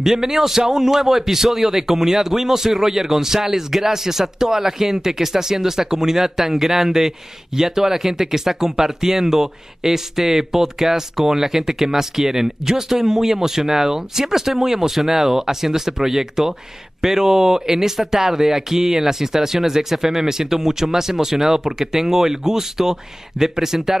Bienvenidos a un nuevo episodio de Comunidad Wimo. Soy Roger González. Gracias a toda la gente que está haciendo esta comunidad tan grande y a toda la gente que está compartiendo este podcast con la gente que más quieren. Yo estoy muy emocionado, siempre estoy muy emocionado haciendo este proyecto, pero en esta tarde aquí en las instalaciones de XFM me siento mucho más emocionado porque tengo el gusto de presentar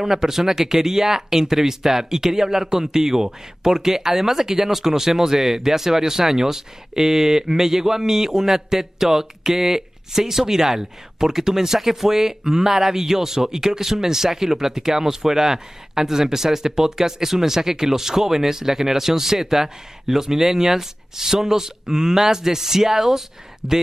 a una persona que quería entrevistar y quería hablar contigo, porque además de que ya nos conocemos de, de hace varios años, eh, me llegó a mí una TED Talk que se hizo viral porque tu mensaje fue maravilloso y creo que es un mensaje, y lo platicábamos fuera antes de empezar este podcast, es un mensaje que los jóvenes, la generación Z, los millennials, son los más deseados de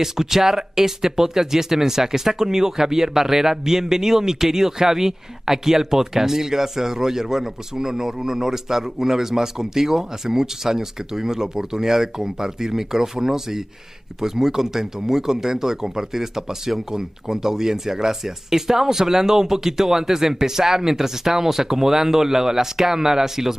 escuchar este podcast y este mensaje. Está conmigo Javier Barrera. Bienvenido, mi querido Javi, aquí al podcast. Mil gracias, Roger. Bueno, pues un honor, un honor estar una vez más contigo. Hace muchos años que tuvimos la oportunidad de compartir micrófonos y, pues muy contento, muy contento de compartir esta pasión con, con, tu audiencia. Gracias. Estábamos hablando un poquito antes de empezar, mientras estábamos acomodando las cámaras y los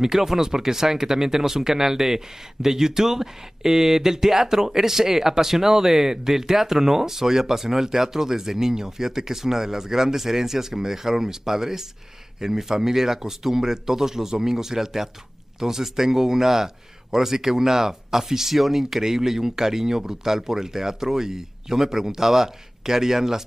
micrófonos, porque saben que también tenemos un canal de, de YouTube, eh, del teatro. Eres eh, apasionado de del teatro, ¿no? Soy apasionado del teatro desde niño. Fíjate que es una de las grandes herencias que me dejaron mis padres. En mi familia era costumbre todos los domingos ir al teatro. Entonces tengo una, ahora sí que una afición increíble y un cariño brutal por el teatro y yo me preguntaba qué harían las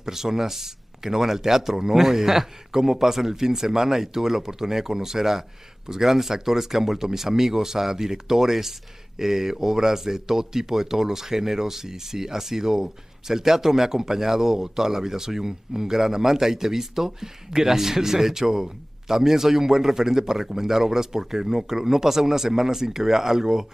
personas que no van al teatro, ¿no? Eh, cómo pasan el fin de semana y tuve la oportunidad de conocer a pues grandes actores que han vuelto mis amigos, a directores, eh, obras de todo tipo, de todos los géneros, y sí, ha sido... el teatro me ha acompañado toda la vida, soy un, gran amante, ahí te he visto. Gracias. Y, de hecho, también soy un buen referente para recomendar obras porque no creo, no pasa una semana sin que vea algo,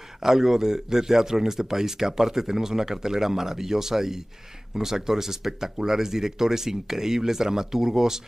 algo de, de, teatro en este país, que aparte tenemos una cartelera maravillosa y unos actores espectaculares, directores increíbles, dramaturgos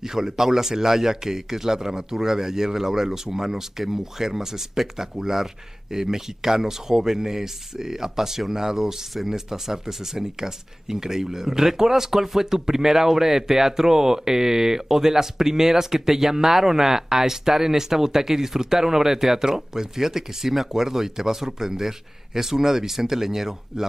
híjole, Paula Celaya, que, que, es la dramaturga de ayer de la obra de los humanos, qué mujer más espectacular, eh, mexicanos jóvenes, eh, apasionados en estas artes escénicas, increíble. ¿Recuerdas cuál fue tu primera obra de teatro eh, o de las primeras que te llamaron a, a estar en esta butaca y disfrutar una obra de teatro? Pues fíjate que sí me acuerdo y te va a sorprender. Es una de Vicente Leñero, La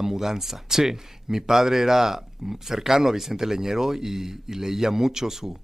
Mudanza. Sí. Mi padre era cercano a Vicente Leñero y leía mucho su,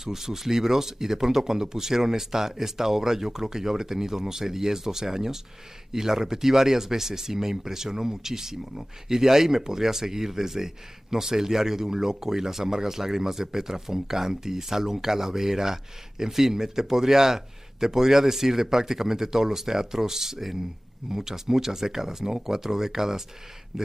sus, libros y de pronto cuando pusieron esta, esta obra, yo creo que yo habré tenido, no sé, 10, 12 años y la repetí varias veces y me impresionó muchísimo, ¿no? Y de ahí me podría seguir desde, no sé, El diario de un loco y Las amargas lágrimas de Petra Foncanti, Salón Calavera, en fin, te, podría, te podría decir de prácticamente todos los teatros en muchas, muchas décadas, ¿no? Cuatro décadas de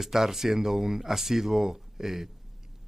estar siendo un asiduo, eh,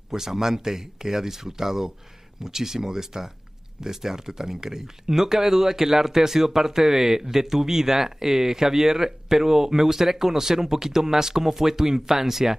pues amante que ha disfrutado muchísimo de esta de este arte tan increíble. No cabe duda que el arte ha sido parte de, de tu vida, eh, Javier, pero me gustaría conocer un poquito más cómo fue tu infancia,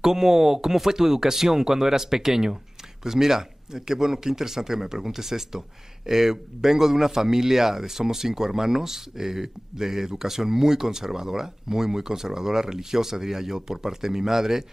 cómo, cómo fue tu educación cuando eras pequeño. Pues mira, eh, qué bueno, qué interesante que me preguntes esto. Eh, vengo de una familia, de, somos cinco hermanos, de educación muy conservadora, muy, muy conservadora, religiosa, diría yo, por parte de mi madre,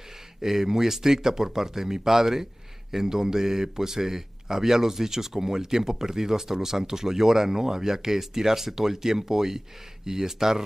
muy estricta por parte de mi padre en donde pues eh, había los dichos como el tiempo perdido hasta los santos lo lloran, ¿no? Había que estirarse todo el tiempo y, y estar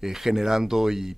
eh, generando y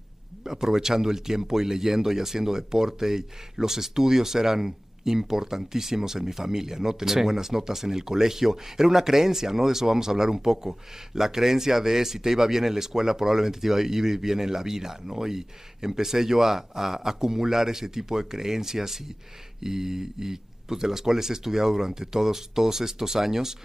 aprovechando el tiempo y leyendo y haciendo deporte. Y los estudios eran importantísimos en mi familia, ¿no? Tener buenas notas en el colegio. Era una creencia, ¿no? De eso vamos a hablar un poco. La creencia de si te iba bien en la escuela, probablemente te iba a ir bien en la vida, ¿no? Y empecé yo a, acumular ese tipo de creencias y, y pues, de las cuales he estudiado durante todos, todos estos años.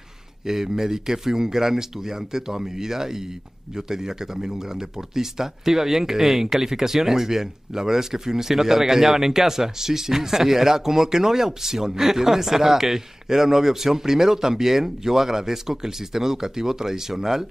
Eh, me dediqué, fui un gran estudiante toda mi vida y yo te diría que también un gran deportista. ¿Te iba bien eh, en calificaciones? Muy bien, la verdad es que fui un estudiante... Si no te regañaban en casa. Sí, sí, sí, era como que no había opción, ¿me entiendes? Era, era no había opción. Primero también yo agradezco que el sistema educativo tradicional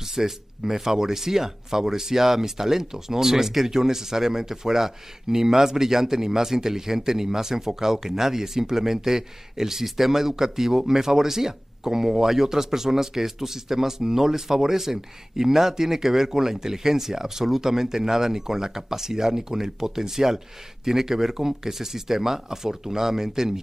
pues, me favorecía, favorecía mis talentos, ¿no? No es que yo necesariamente fuera ni más brillante, ni más inteligente, ni más enfocado que nadie, simplemente el sistema educativo me favorecía como hay otras personas que estos sistemas no les favorecen y nada tiene que ver con la inteligencia, absolutamente nada, ni con la capacidad, ni con el potencial. Tiene que ver con que ese sistema, afortunadamente en mi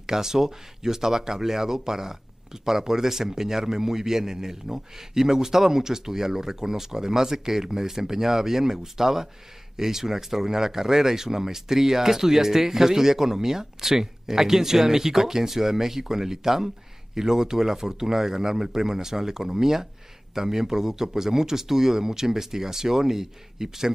caso, yo estaba cableado para pues, para poder desempeñarme muy bien en él, ¿no? Y me gustaba mucho estudiar, lo reconozco. Además de que me desempeñaba bien, me gustaba. E hice una extraordinaria carrera, hice una maestría. ¿Qué estudiaste, eh, Yo estudié economía. Sí. ¿Aquí en Ciudad de México? Aquí en Ciudad de México, en el ITAM. Y luego tuve la fortuna de ganarme el Premio Nacional de Economía también producto pues de mucho estudio, de mucha investigación y, y pues en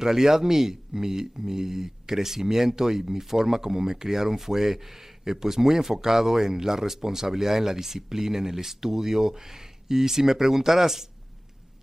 realidad mi, mi, mi, crecimiento y mi forma como me criaron fue eh, pues muy enfocado en la responsabilidad, en la disciplina, en el estudio. Y si me preguntaras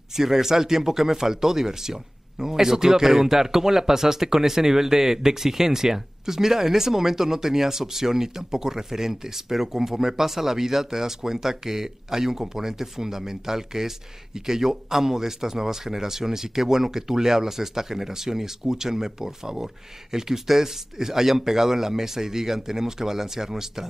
si regresara el tiempo que me faltó, diversión. ¿no? Eso te iba a preguntar, ¿cómo la pasaste con ese nivel de, de exigencia? Pues mira, en ese momento no tenías opción ni tampoco referentes, pero conforme pasa la vida te das cuenta que hay un componente fundamental que es y que yo amo de estas nuevas generaciones y qué bueno que tú le hablas a esta generación y escúchenme por favor. El que ustedes hayan pegado en la mesa y digan tenemos que balancear nuestra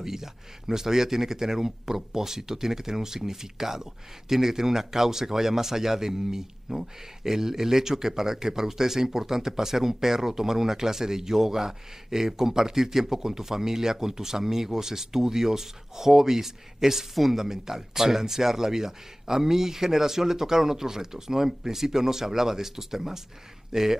vida. Nuestra vida tiene que tener un propósito, tiene que tener un significado, tiene que tener una causa que vaya más allá de mí. ¿no? El, el hecho que para, que para ustedes sea importante pasear un perro, tomar una clase de yoga, eh, eh, compartir tiempo con tu familia, con tus amigos, estudios, hobbies, es fundamental, balancear la vida. A mi generación le tocaron otros retos, ¿no? En principio no se hablaba de estos temas, eh,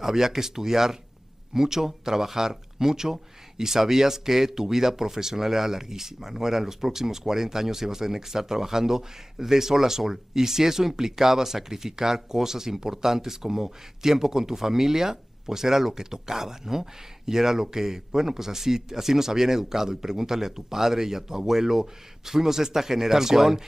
había que estudiar mucho, trabajar mucho y sabías que tu vida profesional era larguísima, ¿no? Eran los próximos 40 años y ibas a tener que estar trabajando de sol a sol. Y si eso implicaba sacrificar cosas importantes como tiempo con tu familia, pues era lo que tocaba, ¿no? Y era lo que, bueno, pues así, así nos habían educado. Y pregúntale a tu padre y a tu abuelo. Pues fuimos esta generación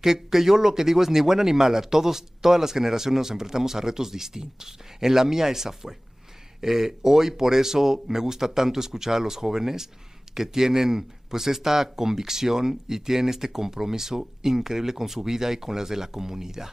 que, que, yo lo que digo es ni buena ni mala. Todos, todas las generaciones nos enfrentamos a retos distintos. En la mía esa fue. Eh, hoy por eso me gusta tanto escuchar a los jóvenes que tienen pues esta convicción y tienen este compromiso increíble con su vida y con las de la comunidad.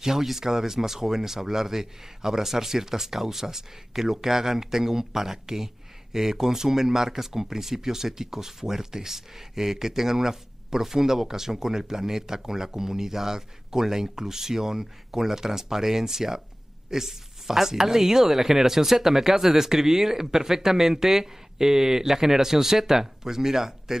Ya oyes cada vez más jóvenes hablar de abrazar ciertas causas, que lo que hagan tenga un para qué, eh, consumen marcas con principios éticos fuertes, eh, que tengan una profunda vocación con el planeta, con la comunidad, con la inclusión, con la transparencia. Es Has, leído de la generación Z, me acabas de describir perfectamente eh, la generación Z. Pues mira, te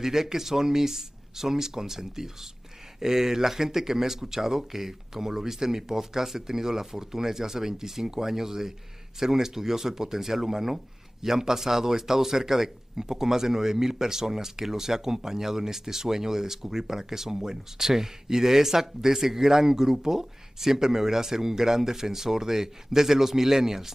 diré que son mis, son mis consentidos. Eh, la gente que me ha escuchado, que como lo viste en mi podcast, he tenido la fortuna desde hace 25 años de ser un estudioso del potencial humano y han pasado, he estado cerca de un poco más de nueve mil personas que los he acompañado en este sueño de descubrir para qué son buenos. Sí. Y de esa, de ese gran grupo, siempre me verá ser un gran defensor de, desde los millennials,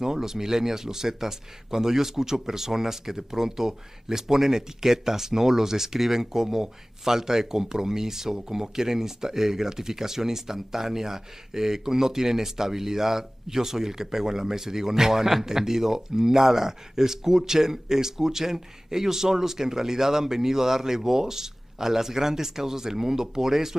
¿no? Los millennials, los zetas, cuando yo escucho personas que de pronto les ponen etiquetas, ¿no? Los describen como falta de compromiso, como quieren eh, gratificación instantánea, eh, no tienen estabilidad, yo soy el que pego en la mesa y digo, no han entendido nada. Escuchen, escuchen. Ellos son los que en realidad han venido a darle voz a las grandes causas del mundo. Por eso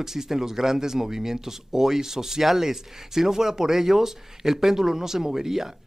existen los grandes movimientos hoy sociales. Si no fuera por ellos, el péndulo no se movería.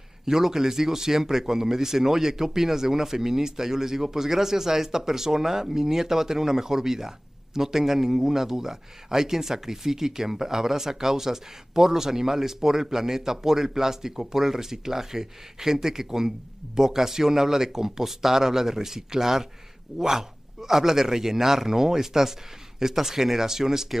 Yo lo que les digo siempre cuando me dicen, oye, ¿qué opinas de una feminista? Yo les digo, pues gracias a esta persona, mi nieta va a tener una mejor vida. No tengan ninguna duda. Hay quien sacrifique y quien abraza causas por los animales, por el planeta, por el plástico, por el reciclaje. Gente que con vocación habla de compostar, habla de reciclar. ¡Wow! Habla de rellenar, ¿no? Estas, estas generaciones que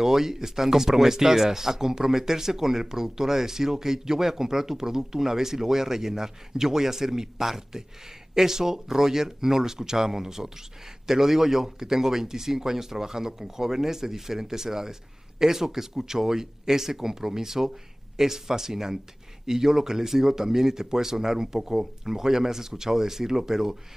hoy están dispuestas a comprometerse con el productor a decir, ok, yo voy a comprar tu producto una vez y lo voy a rellenar, yo voy a hacer mi parte. Eso, Roger, no lo escuchábamos nosotros. Te lo digo yo, que tengo 25 años trabajando con jóvenes de diferentes edades. Eso que escucho hoy, ese compromiso, es fascinante. Y yo lo que les digo también, y te puede sonar un poco, a lo mejor ya me has escuchado decirlo, pero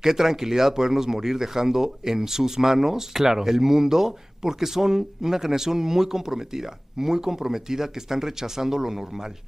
qué tranquilidad podernos morir dejando en sus manos el mundo, porque son una generación muy comprometida, muy comprometida que están rechazando lo normal.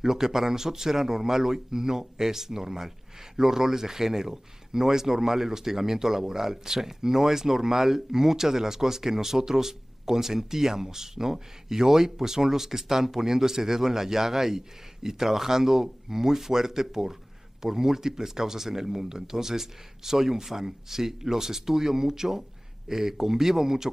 Lo que para nosotros era normal hoy no es normal. Los roles de género, no es normal el hostigamiento laboral, no es normal muchas de las cosas que nosotros consentíamos, ¿no? Y hoy pues son los que están poniendo ese dedo en la llaga y, y trabajando muy fuerte por, por múltiples causas en el mundo. Entonces, soy un fan, sí, los estudio mucho, eh, convivo mucho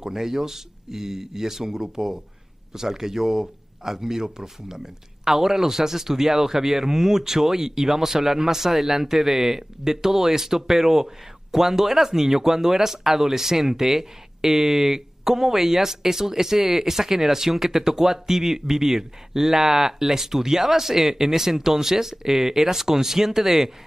con ellos y, es un grupo pues, al que yo admiro profundamente. Ahora los has estudiado, Javier, mucho y, vamos a hablar más adelante de, de, todo esto, pero cuando eras niño, cuando eras adolescente, eh, ¿Cómo veías eso, ese, esa generación que te tocó a ti vivir? ¿La, la estudiabas eh, en ese entonces? Eh, ¿Eras consciente de,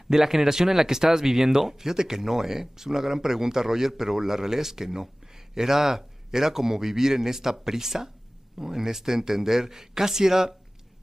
de, la generación en la que estabas viviendo? Fíjate que no, ¿eh? Es una gran pregunta, Roger, pero la realidad es que no. Era, era como vivir en esta prisa, en este entender. Casi era,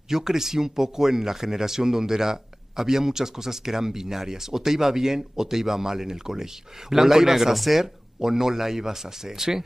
yo crecí un poco en la generación donde era había muchas cosas que eran binarias. O te iba bien o te iba mal en el colegio. o la ibas a hacer o no la ibas a hacer. Sí.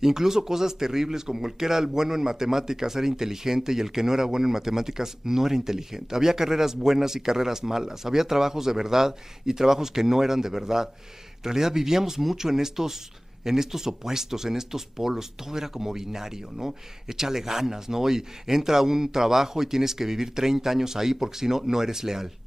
Incluso cosas terribles como el que era el bueno en matemáticas era inteligente y el que no era bueno en matemáticas no era inteligente. Había carreras buenas y carreras malas. Había trabajos de verdad y trabajos que no eran de verdad. En realidad vivíamos mucho en estos en estos opuestos, en estos polos, todo era como binario, ¿no? Échale ganas, ¿no? Y entra a un trabajo y tienes que vivir 30 años ahí porque si no, no eres leal.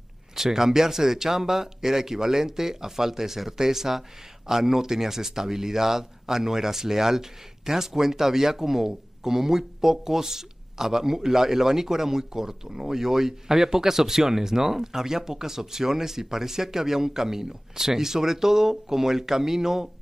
Cambiarse de chamba era equivalente a falta de certeza, a no tenías estabilidad, a no eras leal. Te das cuenta, había como, como muy pocos el abanico era muy corto, ¿no? Y hoy... Había pocas opciones, ¿no? Había pocas opciones y parecía que había un camino. Y sobre todo como el camino,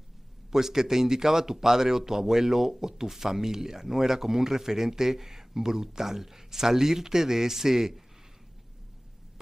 pues que te indicaba tu padre o tu abuelo o tu familia, ¿no? Era como un referente brutal. Salirte de ese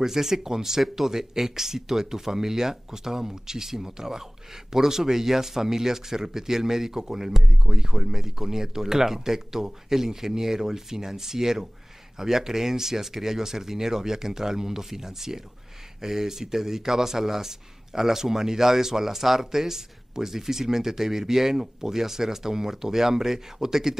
pues ese concepto de éxito de tu familia costaba muchísimo trabajo. Por eso veías familias que se repetía el médico con el médico hijo, el médico nieto, el arquitecto, el ingeniero, el financiero. Había creencias, quería yo hacer dinero, había que entrar al mundo financiero. Eh, si te dedicabas a las, a las humanidades o a las artes, pues difícilmente te iba a ir bien, o podías ser hasta un muerto de hambre, o te,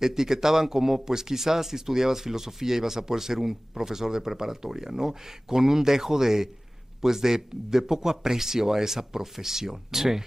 etiquetaban como, pues quizás si estudiabas filosofía ibas a poder ser un profesor de preparatoria, ¿no? Con un dejo de, pues de, poco aprecio a esa profesión. Sí.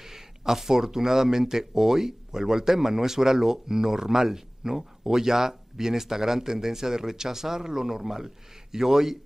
Afortunadamente hoy, vuelvo al tema, ¿no? Eso era lo normal, ¿no? Hoy ya viene esta gran tendencia de rechazar lo normal. Y hoy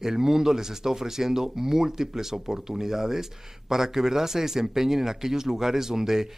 el mundo les está ofreciendo múltiples oportunidades para que verdad se desempeñen en aquellos lugares donde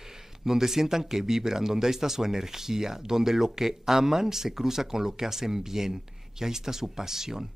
donde sientan que vibran, donde ahí está su energía, donde lo que aman se cruza con lo que hacen bien y ahí está su pasión,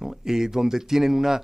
¿no? Eh, donde tienen una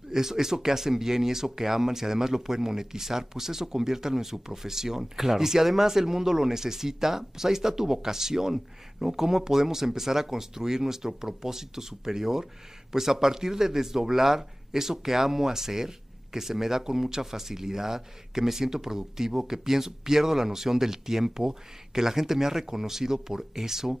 eso, eso, que hacen bien y eso que aman, si además lo pueden monetizar, pues eso conviértalo en su profesión. Y si además el mundo lo necesita, pues ahí está tu vocación, ¿no? ¿Cómo podemos empezar a construir nuestro propósito superior? Pues a partir de desdoblar eso que amo hacer, que se me da con mucha facilidad, que me siento productivo, que pienso, pierdo la noción del tiempo, que la gente me ha reconocido por eso,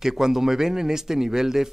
que cuando me ven en este nivel de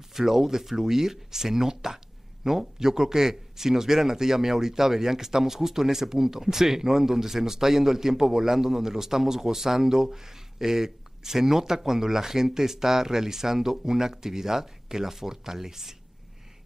flow, de fluir, se nota ¿no? Yo creo que si nos vieran a ti y a mí ahorita, verían que estamos justo en ese punto, ¿no? En donde se nos está yendo el tiempo volando, en donde lo estamos gozando. Eh, se nota cuando la gente está realizando una actividad que la fortalece.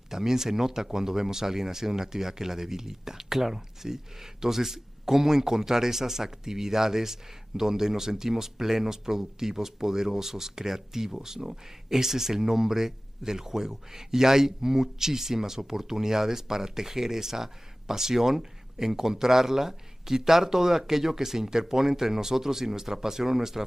También se nota cuando vemos a alguien haciendo una actividad que la debilita. Claro. ¿sí? Entonces, ¿cómo encontrar esas actividades donde nos sentimos plenos, productivos, poderosos, creativos? ¿no? Ese es el nombre del juego. Y hay muchísimas oportunidades para tejer esa pasión, encontrarla, quitar todo aquello que se interpone entre nosotros y nuestra pasión o nuestra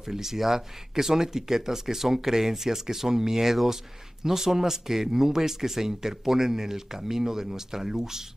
felicidad, que son etiquetas, que son creencias, que son miedos, no son más que nubes que se interponen en el camino de nuestra luz.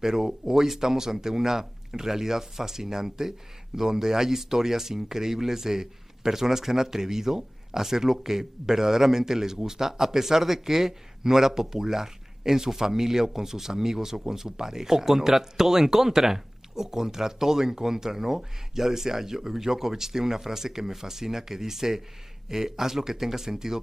Pero hoy estamos ante una realidad fascinante, donde hay historias increíbles de personas que se han atrevido hacer lo que verdaderamente les gusta, a pesar de que no era popular en su familia o con sus amigos o con su pareja. O contra todo en contra. O contra todo en contra, ¿no? Ya decía, Djokovic tiene una frase que me fascina que dice, eh, haz lo que tenga sentido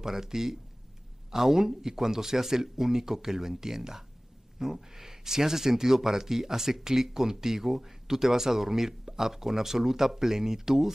para ti, aún y cuando seas el único que lo entienda, ¿no? Si hace sentido para ti, hace clic contigo, tú te vas a dormir con absoluta plenitud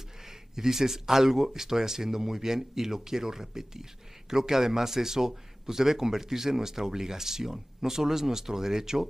y dices, algo estoy haciendo muy bien y lo quiero repetir. Creo que además eso pues debe convertirse en nuestra obligación. No solo es nuestro derecho,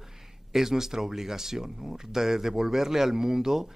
es nuestra obligación, de devolverle al mundo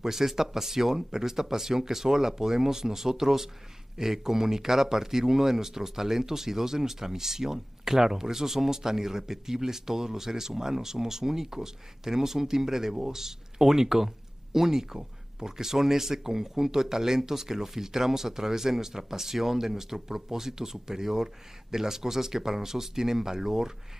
pues esta pasión, pero esta pasión que solo la podemos nosotros eh, comunicar a partir uno de nuestros talentos y dos de nuestra misión. Claro. Por eso somos tan irrepetibles todos los seres humanos, somos únicos, tenemos un timbre de voz. Único. Único porque son ese conjunto de talentos que lo filtramos a través de nuestra pasión, de nuestro propósito superior, de las cosas que para nosotros tienen valor,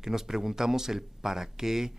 que nos preguntamos el para qué.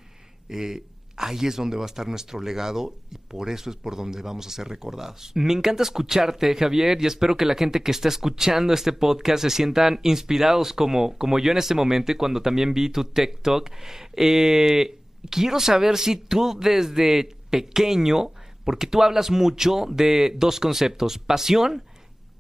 Eh, ahí es donde va a estar nuestro legado y por eso es por donde vamos a ser recordados. Me encanta escucharte, Javier, y espero que la gente que está escuchando este podcast se sientan inspirados como, como yo en este momento y cuando también vi tu TikTok. Eh, quiero saber si tú desde pequeño, porque tú hablas mucho de dos conceptos, pasión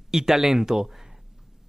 y talento.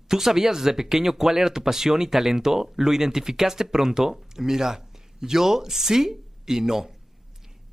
¿Tú sabías desde pequeño cuál era tu pasión y talento? ¿Lo identificaste pronto? Mira, yo sí y no.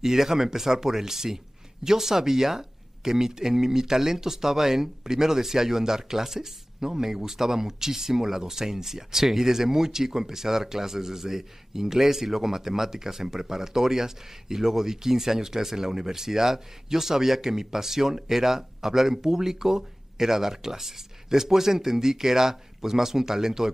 Y déjame empezar por el sí. Yo sabía que mi, en mi, talento estaba en, primero decía yo en dar clases, ¿no? Me gustaba muchísimo la docencia. Sí. Y desde muy chico empecé a dar clases desde inglés y luego matemáticas en preparatorias y luego di 15 años clases en la universidad. Yo sabía que mi pasión era hablar en público, era dar clases. Después entendí que era pues más un talento de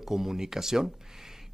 comunicación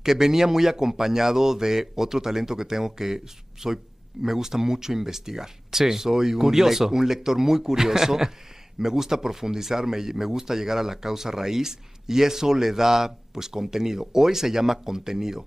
que venía muy acompañado de otro talento que tengo que soy me gusta mucho investigar. Sí. Soy un, curioso. un lector muy curioso. me gusta profundizar, me, me, gusta llegar a la causa raíz y eso le da pues contenido. Hoy se llama contenido.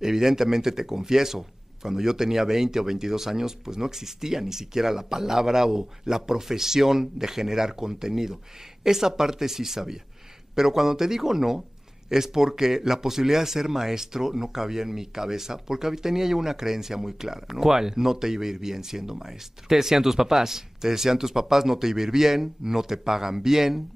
Evidentemente te confieso, cuando yo tenía 20 o 22 años, pues no existía ni siquiera la palabra o la profesión de generar contenido. Esa parte sí sabía. Pero cuando te digo no, es porque la posibilidad de ser maestro no cabía en mi cabeza, porque tenía yo una creencia muy clara. ¿no? ¿Cuál? No te iba a ir bien siendo maestro. ¿Te decían tus papás? Te decían tus papás, no te iba a ir bien, no te pagan bien,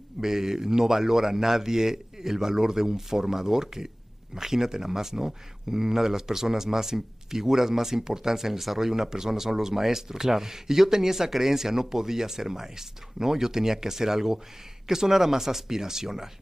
eh, no valora nadie el valor de un formador, que imagínate nada más, ¿no? Una de las personas más, figuras más importantes en el desarrollo de una persona son los maestros. Claro. Y yo tenía esa creencia, no podía ser maestro, ¿no? Yo tenía que hacer algo que sonara más aspiracional.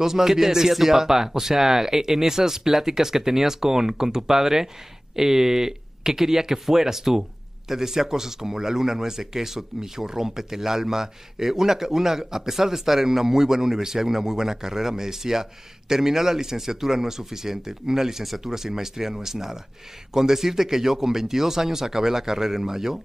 Entonces, más ¿Qué bien te decía, decía, tu papá? O sea, e, en esas pláticas que tenías con, con tu padre, eh, ¿qué quería que fueras tú? Te decía cosas como la luna no es de queso, mi hijo, rómpete el alma. Eh, una, una, a pesar de estar en una muy buena universidad y una muy buena carrera, me decía, terminar la licenciatura no es suficiente, una licenciatura sin maestría no es nada. Con decirte que yo con 22 años acabé la carrera en mayo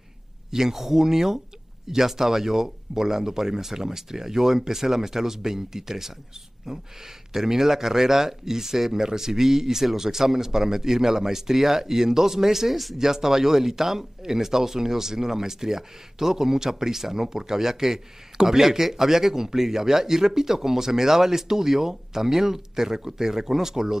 y en junio ya estaba yo volando para irme a hacer la maestría. Yo empecé la maestría a los 23 años. ¿no? Terminé la carrera, hice, me recibí, hice los exámenes para irme a la maestría y en dos meses ya estaba yo del ITAM en Estados Unidos haciendo una maestría. Todo con mucha prisa, ¿no? Porque había que cumplir. Había que, había que cumplir y, había, y repito, como se me daba el estudio, también te, te reconozco, lo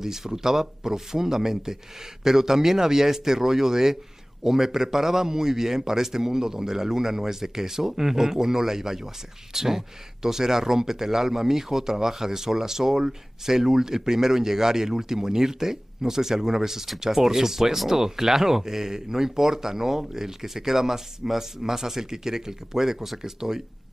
disfrutaba profundamente, pero también había este rollo de o me preparaba muy bien para este mundo donde la luna no es de queso, uh -huh. o, o, no la iba yo a hacer. Sí. ¿no? Entonces era rómpete el alma, mijo, trabaja de sol a sol, sé el, el, primero en llegar y el último en irte. No sé si alguna vez escuchaste Por eso, supuesto, ¿no? claro. Eh, no importa, ¿no? El que se queda más, más, más hace el que quiere que el que puede, cosa que estoy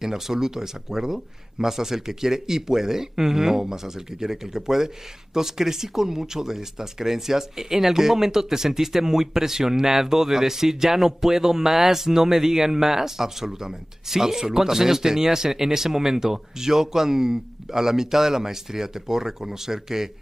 en absoluto desacuerdo. Más hace el que quiere y puede, uh -huh. no más hace el que quiere que el que puede. Entonces crecí con mucho de estas creencias. ¿En algún que, momento te sentiste muy presionado de decir, ya no puedo más, no me digan más? Absolutamente. ¿Sí? absolutamente. ¿Cuántos años tenías en, en ese momento? Yo cuando, a la mitad de la maestría te puedo reconocer que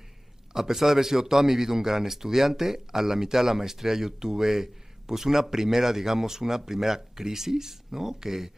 a pesar de haber sido toda mi vida un gran estudiante, a la mitad de la maestría yo tuve pues una primera, digamos, una primera crisis, ¿no? Que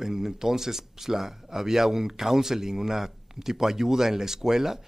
en, entonces pues, la, había un counseling, una, un tipo de ayuda en la escuela.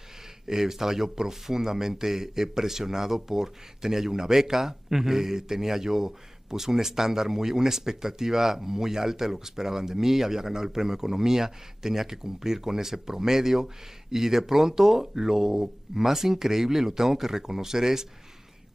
Eh, estaba yo profundamente eh, presionado por, tenía yo una beca, uh -huh. eh, tenía yo pues un estándar muy, una expectativa muy alta de lo que esperaban de mí, había ganado el premio economía, tenía que cumplir con ese promedio y de pronto lo más increíble, lo tengo que reconocer, es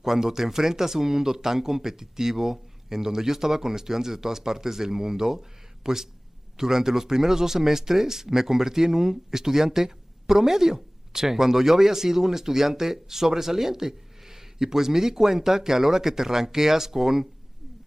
cuando te enfrentas a un mundo tan competitivo, en donde yo estaba con estudiantes de todas partes del mundo, pues durante los primeros dos semestres me convertí en un estudiante promedio, sí. cuando yo había sido un estudiante sobresaliente. Y pues me di cuenta que a la hora que te ranqueas con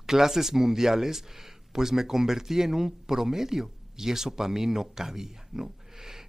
clases mundiales, pues me convertí en un promedio y eso para mí no cabía, ¿no?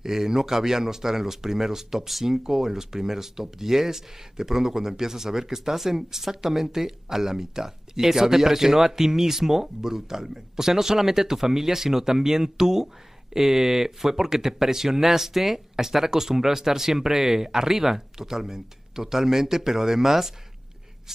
Eh, no cabía no estar en los primeros top 5, en los primeros top 10, de pronto cuando empiezas a ver que estás en exactamente a la mitad. Y eso te presionó a ti mismo. Brutalmente. O sea, no solamente tu familia, sino también tú, eh, fue porque te presionaste a estar acostumbrado a estar siempre arriba. Totalmente, totalmente, pero además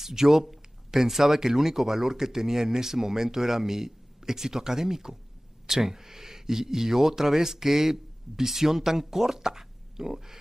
yo pensaba que el único valor que tenía en ese momento era mi éxito académico. Sí. Y, y otra vez, qué visión tan corta,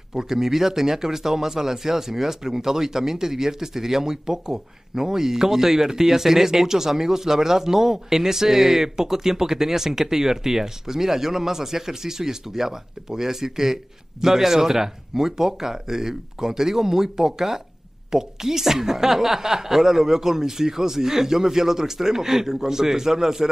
Porque mi vida tenía que haber estado más balanceada. Si me hubieras preguntado, ¿y también te diviertes? Te diría muy poco, ¿no? Y, ¿Cómo te divertías? Y, ¿Tienes muchos amigos? La verdad, no. En ese eh, poco tiempo que tenías, ¿en qué te divertías? Pues mira, yo nada más hacía ejercicio y estudiaba. Te podía decir que... No había de otra. Muy poca. Eh, cuando te digo muy poca, poquísima, ¿no? Ahora lo veo con mis hijos y, yo me fui al otro extremo, porque en cuanto empezaron a ser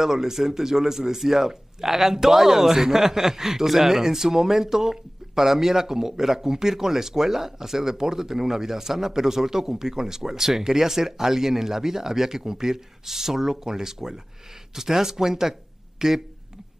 adolescentes yo les decía, hagan todo. ¿no? Entonces, en, su momento, para mí era como, era cumplir con la escuela, hacer deporte, tener una vida sana, pero sobre todo cumplir con la escuela. Quería ser alguien en la vida, había que cumplir solo con la escuela. Entonces te das cuenta que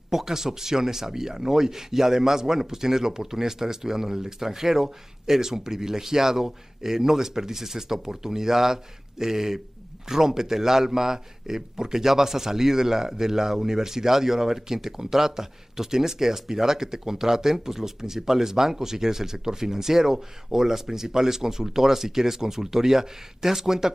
pocas opciones había, ¿no? Y, además, bueno, pues tienes la oportunidad de estar estudiando en el extranjero, eres un privilegiado, eh, no desperdices esta oportunidad, eh, rómpete el alma, eh, porque ya vas a salir de la, de la universidad y ahora a ver quién te contrata. Entonces tienes que aspirar a que te contraten pues, los principales bancos si quieres el sector financiero o las principales consultoras si quieres consultoría. Te das cuenta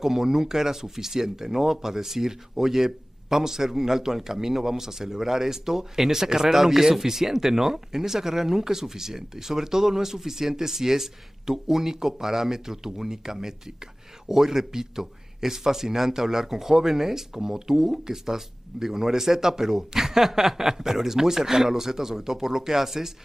como nunca era suficiente, ¿no? Para decir, oye, vamos a hacer un alto en el camino, vamos a celebrar esto. En esa carrera nunca es suficiente, ¿no? En esa carrera nunca es suficiente. Y sobre todo no es suficiente si es tu único parámetro, tu única métrica. Hoy repito, es fascinante hablar con jóvenes como tú, que estás, digo, no eres Z, pero, pero eres muy cercano a los Z, sobre todo por lo que haces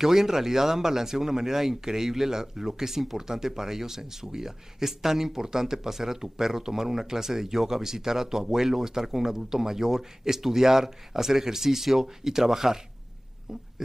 que hoy en realidad han balanceado de una manera increíble lo que es importante para ellos en su vida. Es tan importante pasar a tu perro, tomar una clase de yoga, visitar a tu abuelo, estar con un adulto mayor, estudiar, hacer ejercicio y trabajar.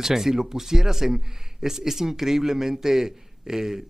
Si lo pusieras en... es, increíblemente eh,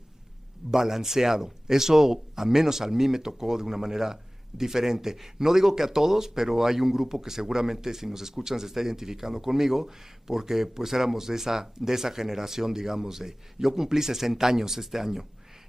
balanceado. Eso, a menos a mí, me tocó de una manera diferente. No digo que a todos, pero hay un grupo que seguramente si nos escuchan se está identificando conmigo, porque pues éramos de esa, de esa generación, digamos, de... Yo cumplí 60 años este año,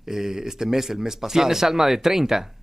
eh, este mes, el mes pasado. Tienes alma de 30.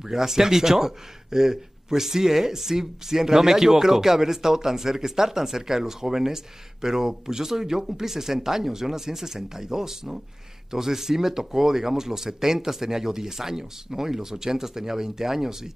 gracias. ¿Te han dicho? Eh, pues sí, ¿eh? Sí, sí, en realidad yo creo que haber estado tan cerca, estar tan cerca de los jóvenes, pero pues yo soy, yo cumplí 60 años, yo nací en 62, ¿no? Entonces sí me tocó, digamos, los 70 tenía yo 10 años, ¿no? Y los 80 tenía 20 años y,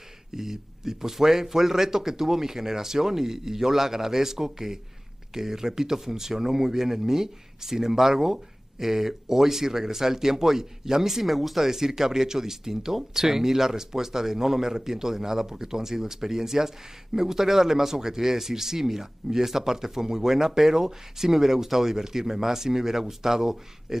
y, pues fue, fue el reto que tuvo mi generación y, y yo la agradezco que, que, repito, funcionó muy bien en mí. Sin embargo, eh, hoy sí regresar el tiempo y, a mí sí me gusta decir que habría hecho distinto. A mí la respuesta de no, no me arrepiento de nada porque todo han sido experiencias. Me gustaría darle más objetividad y decir, sí, mira, y esta parte fue muy buena, pero sí me hubiera gustado divertirme más, sí me hubiera gustado eh,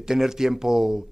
tener tiempo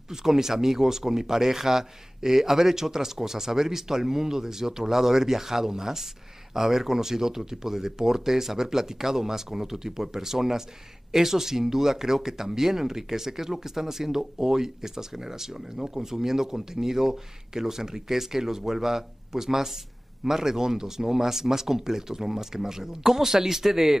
pues, con mis amigos, con mi pareja, eh, haber hecho otras cosas, haber visto al mundo desde otro lado, haber viajado más haber conocido otro tipo de deportes, haber platicado más con otro tipo de personas. Eso sin duda creo que también enriquece, que es lo que están haciendo hoy estas generaciones, ¿no? Consumiendo contenido que los enriquezca y los vuelva pues más más redondos, ¿no? Más, más completos, no más que más redondos. ¿Cómo saliste de,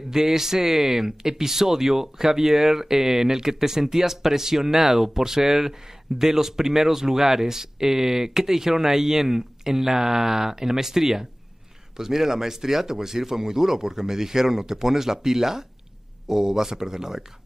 de ese episodio, Javier, eh, en el que te sentías presionado por ser de los primeros lugares? Eh, ¿Qué te dijeron ahí en, en, la, en la maestría? Pues mire, la maestría, te voy a decir, fue muy duro porque me dijeron, o te pones la pila o vas a perder la beca.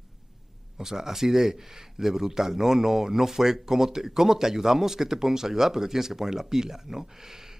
O sea, así de, de brutal, ¿no? No, no fue cómo te, cómo te ayudamos, qué te podemos ayudar, pero te tienes que poner la pila, ¿no?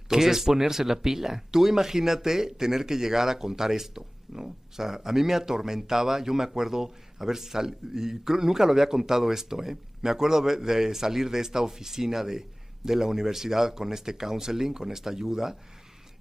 ¿Qué es ponerse la pila? Tú imagínate tener que llegar a contar esto, ¿no? O sea, a mí me atormentaba, yo me acuerdo haber salido, y nunca lo había contado esto, ¿eh? Me acuerdo de salir de esta oficina de, de la universidad con este counseling, con esta ayuda,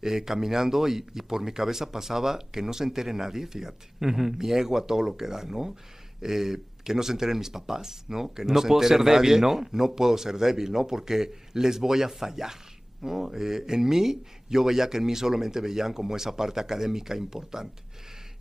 eh, caminando y, por mi cabeza pasaba que no se entere nadie, fíjate, mi ego a todo lo que da, ¿no? Eh, que no se enteren mis papás, ¿no? Que no, puedo ser débil, ¿no? No puedo ser débil, ¿no? Porque les voy a fallar, ¿no? Eh, en mí, yo veía que en mí solamente veían como esa parte académica importante.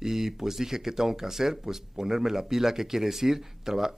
Y pues dije, ¿qué tengo que hacer? Pues ponerme la pila, ¿qué quiere decir?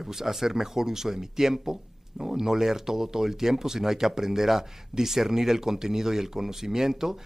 Pues, hacer mejor uso de mi tiempo, ¿no? ¿no? leer todo todo el tiempo, sino hay que aprender a discernir el contenido y el conocimiento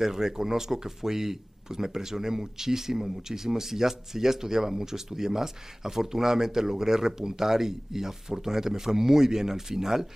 te reconozco que fui, pues me presioné muchísimo, muchísimo. Si ya, si ya estudiaba mucho, estudié más. Afortunadamente logré repuntar y, afortunadamente me fue muy bien al final.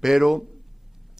Pero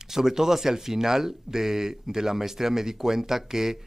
sobre todo hacia el final de, de la maestría me di cuenta que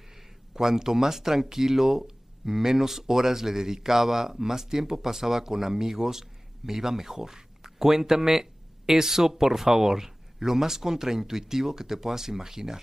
cuanto más tranquilo, menos horas le dedicaba, más tiempo pasaba con amigos, me iba mejor. Cuéntame eso, por favor. Lo más contraintuitivo que te puedas imaginar.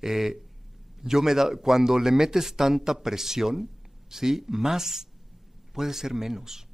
Eh, yo me da, cuando le metes tanta presión, ¿sí? Más puede ser menos.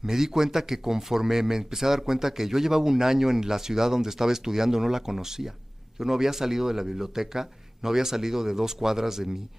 me di cuenta que conforme me empecé a dar cuenta que yo llevaba un año en la ciudad donde estaba estudiando, no la conocía. Yo no había salido de la biblioteca, no había salido de dos cuadras de mí.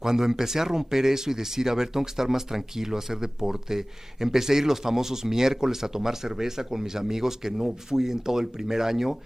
Cuando empecé a romper eso y decir, a ver, tengo que estar más tranquilo, hacer deporte, empecé a ir los famosos miércoles a tomar cerveza con mis amigos, que no fui en todo el primer año.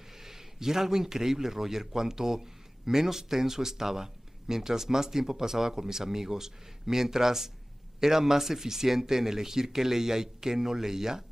Y era algo increíble, Roger, cuanto menos tenso estaba, mientras más tiempo pasaba con mis amigos, mientras era más eficiente en elegir qué leía y qué no leía,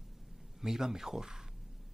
me iba mejor.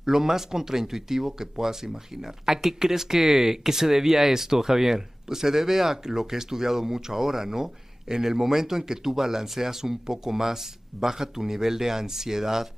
Lo más contraintuitivo que puedas imaginar. ¿A qué crees que, que se debía esto, Javier? Pues se debe a lo que he estudiado mucho ahora, ¿no? En el momento en que tú balanceas un poco más, baja tu nivel de ansiedad,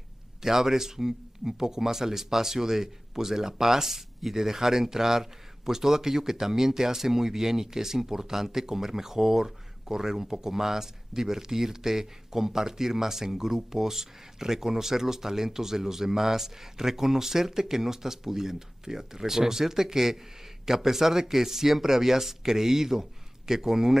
te abres un, un poco más al espacio de, pues, de la paz y de dejar entrar pues todo aquello que también te hace muy bien y que es importante, comer mejor, correr un poco más, divertirte, compartir más en grupos, reconocer los talentos de los demás, reconocerte que no estás pudiendo, fíjate, reconocerte que, que a pesar de que siempre habías creído que con una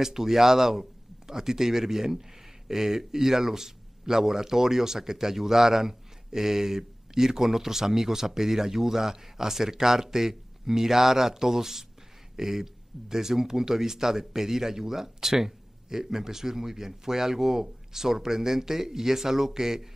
estudiada o a ti te iba a ir bien, eh, ir a los laboratorios a que te ayudaran, eh, ir con otros amigos a pedir ayuda, acercarte, mirar a todos eh, desde un punto de vista de pedir ayuda, sí. Eh, me empezó a ir muy bien. Fue algo sorprendente y es algo que,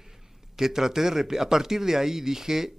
que traté de replicar. A partir de ahí dije,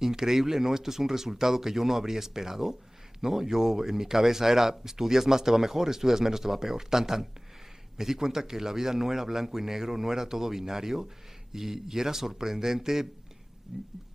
increíble, ¿no? Esto es un resultado que yo no habría esperado, ¿no? Yo en mi cabeza era, estudias más te va mejor, estudias menos te va peor, tan tan. Me di cuenta que la vida no era blanco y negro, no era todo binario y, y era sorprendente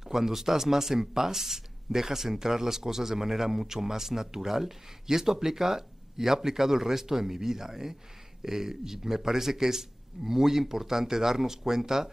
cuando estás más en paz, dejas entrar las cosas de manera mucho más natural. Y esto aplica y ha aplicado el resto de mi vida. ¿eh? Eh, y me parece que es muy importante darnos cuenta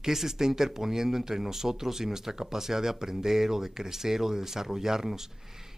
qué se está interponiendo entre nosotros y nuestra capacidad de aprender o de crecer o de desarrollarnos.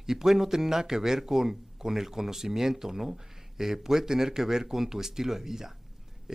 Y puede no tener nada que ver con, con el conocimiento, ¿no? Eh, puede tener que ver con tu estilo de vida,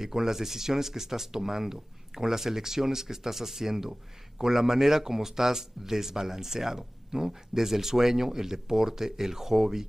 con las decisiones que estás tomando, con las elecciones que estás haciendo, con la manera como estás desbalanceado. Desde el sueño, el deporte, el hobby,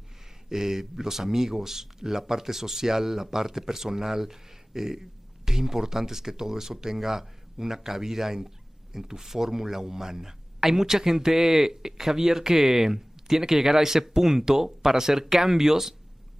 eh, los amigos, la parte social, la parte personal. Eh, qué importante es que todo eso tenga una cabida en, en tu fórmula humana. Hay mucha gente, Javier, que tiene que llegar a ese punto para hacer cambios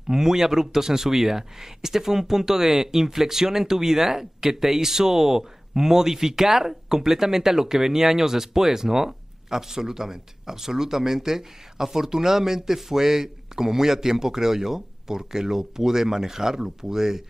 muy abruptos en su vida. Este fue un punto de inflexión en tu vida que te hizo modificar completamente a lo que venía años después, ¿no? Absolutamente, absolutamente. Afortunadamente fue como muy a tiempo, creo yo, porque lo pude manejar, lo pude,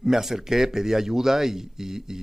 me acerqué, pedí ayuda y,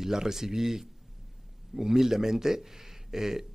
la recibí humildemente. Eh,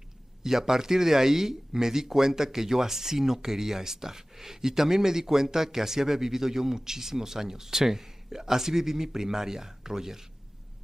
y a partir de ahí me di cuenta que yo así no quería estar. Y también me di cuenta que así había vivido yo muchísimos años. Sí. Así viví mi primaria, Roger,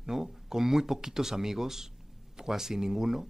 ¿no? Con muy poquitos amigos, casi ninguno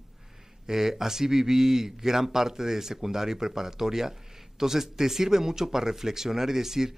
eh, así viví gran parte de secundaria y preparatoria. Entonces te sirve mucho para reflexionar y decir,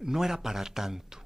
no era para tanto.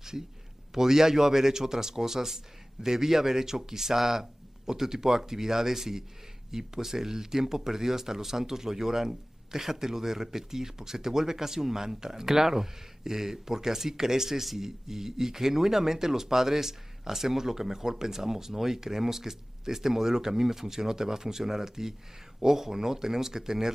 ¿sí? Podía yo haber hecho otras cosas, debía haber hecho quizá otro tipo de actividades y, y pues el tiempo perdido hasta los santos lo lloran. Déjatelo de repetir, porque se te vuelve casi un mantra. Claro. Eh, porque así creces y, y, y genuinamente los padres hacemos lo que mejor pensamos, ¿no? Y creemos que este modelo que a mí me funcionó te va a funcionar a ti. Ojo, ¿no? Tenemos que tener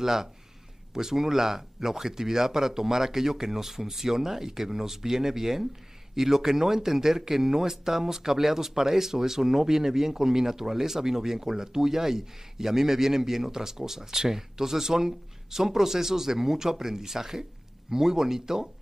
la, pues uno, la, la objetividad para tomar aquello que nos funciona y que nos viene bien y lo que no entender que no estamos cableados para eso, eso no viene bien con mi naturaleza, vino bien con la tuya y, y a mí me vienen bien otras cosas. Sí. Entonces son, son procesos de mucho aprendizaje, muy bonito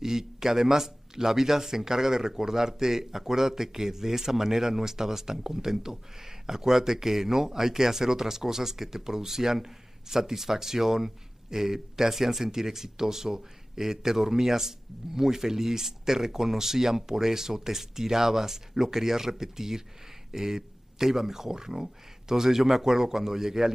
y que además la vida se encarga de recordarte, acuérdate que de esa manera no estabas tan contento, acuérdate que no, hay que hacer otras cosas que te producían satisfacción, eh, te hacían sentir exitoso, eh, te dormías muy feliz, te reconocían por eso, te estirabas, lo querías repetir, eh, te iba mejor, ¿no? Entonces yo me acuerdo cuando llegué al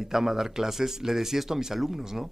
ITAM a dar clases, le decía esto a mis alumnos, ¿no?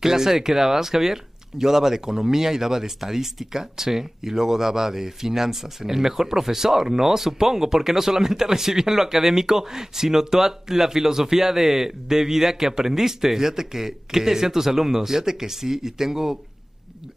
¿Clase de qué dabas, Javier? Yo daba de economía y daba de estadística sí. y luego daba de finanzas. En el, el, mejor profesor, ¿no? Supongo, porque no solamente recibían lo académico, sino toda la filosofía de, de vida que aprendiste. Fíjate que, que, ¿Qué te decían tus alumnos? Fíjate que sí, y tengo...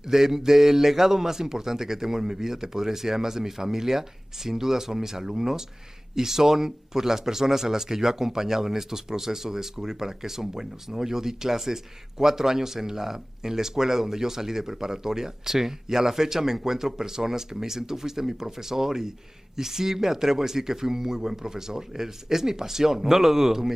Del de legado más importante que tengo en mi vida, te podría decir, además de mi familia, sin duda son mis alumnos. Y son pues las personas a las que yo he acompañado en estos procesos de descubrir para qué son buenos, ¿no? Yo di clases cuatro años en la, en la escuela donde yo salí de preparatoria Sí. y a la fecha me encuentro personas que me dicen, tú fuiste mi profesor y, y sí me atrevo a decir que fui un muy buen profesor, es, es mi pasión, ¿no? No lo dudo. Tú me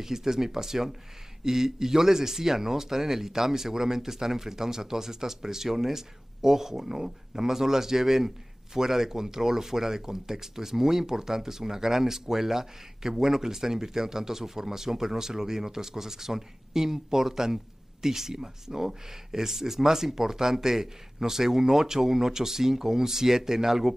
dijiste, es mi pasión. Y, y yo les decía, ¿no? Están en el ITAM y seguramente están enfrentándose a todas estas presiones, ojo, ¿no? Nada más no las lleven fuera de control o fuera de contexto. Es muy importante, es una gran escuela, qué bueno que le están invirtiendo tanto a su formación, pero no se lo olviden otras cosas que son importantísimas, ¿no? Es, es más importante, no sé, un 8, un 8.5, un 7 en algo,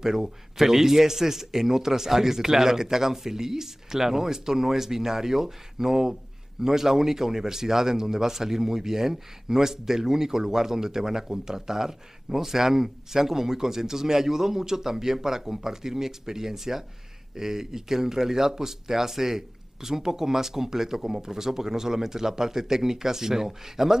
pero, pero. 10 en otras áreas de tu vida que te hagan feliz, Claro. ¿no? Esto no es binario, no no es la única universidad en donde vas a salir muy bien, no es del único lugar donde te van a contratar, ¿no? Sean, sean como muy conscientes. Entonces, me ayudó mucho también para compartir mi experiencia eh, y que en realidad pues te hace pues un poco más completo como profesor, porque no solamente es la parte técnica, sino... Además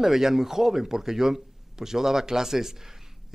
me veían muy joven, porque yo pues yo daba clases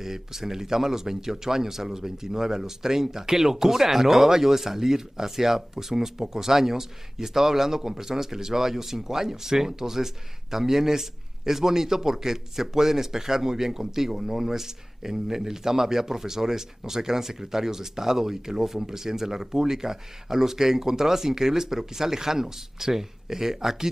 eh, pues en el ITAM a los 28 años, a los 29, a los 30. ¡Qué locura, ¿no? Acababa yo de salir hacía pues unos pocos años y estaba hablando con personas que les llevaba yo cinco años. Sí. ¿no? Entonces también es, es bonito porque se pueden espejar muy bien contigo, ¿no? No es, en, en el ITAM había profesores, no sé, que eran secretarios de Estado y que luego fueron presidentes de la República, a los que encontrabas increíbles pero quizá lejanos. Sí. Eh, aquí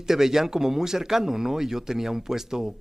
te veían como muy cercano, ¿no? Y yo tenía un puesto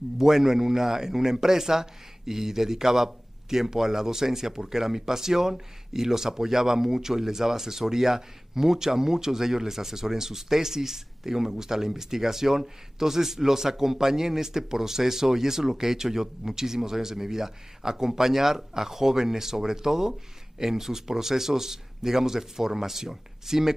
bueno en una, en una empresa y dedicaba tiempo a la docencia porque era mi pasión y los apoyaba mucho y les daba asesoría, muchos de ellos les asesoré en sus tesis, te digo, me gusta la investigación, entonces los acompañé en este proceso y eso es lo que he hecho yo muchísimos años de mi vida, acompañar a jóvenes sobre todo en sus procesos, digamos, de formación. Sí me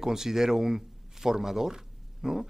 considero un formador, ¿no?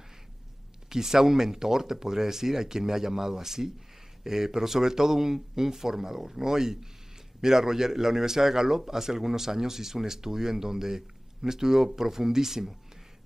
quizá un mentor, te podría decir, hay quien me ha llamado así, eh, pero sobre todo un, un, formador, ¿no? Y mira, Roger, la Universidad de Gallup hace algunos años hizo un estudio en donde, un estudio profundísimo,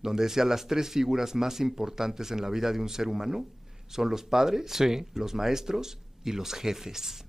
donde decía las tres figuras más importantes en la vida de un ser humano son los padres, Sí. los maestros y los jefes.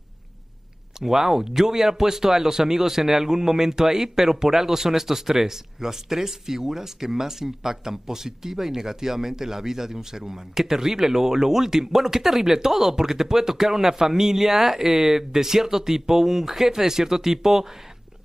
Wow, yo hubiera puesto a los amigos en algún momento ahí, pero por algo son estos tres. Las tres figuras que más impactan positiva y negativamente la vida de un ser humano. Qué terrible lo, lo último. Bueno, qué terrible todo, porque te puede tocar una familia eh, de cierto tipo, un jefe de cierto tipo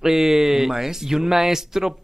eh, Un maestro. y un maestro,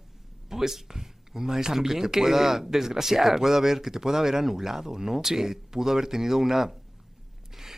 pues Un maestro También que te que pueda desgraciar. que te pueda haber, que te pueda haber anulado, ¿no? Sí. Que pudo haber tenido una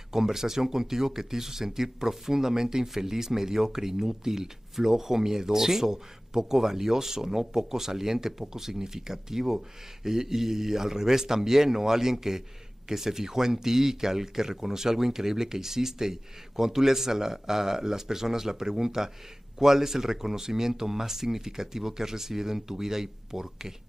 conversación contigo que te hizo sentir profundamente infeliz, mediocre, inútil, flojo, miedoso, poco valioso, ¿no? Poco saliente, poco significativo. Y, y al revés también, ¿no? Alguien que, que se fijó en ti, que, al, que reconoció algo increíble que hiciste. Y cuando tú le haces a, la- a las personas la pregunta, ¿cuál es el reconocimiento más significativo que has recibido en tu vida y por qué?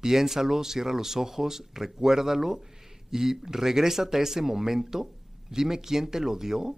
Piénsalo, cierra los ojos, recuérdalo y regrésate a ese momento. Dime quién te lo dio,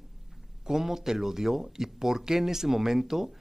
cómo te lo dio y por qué en ese momento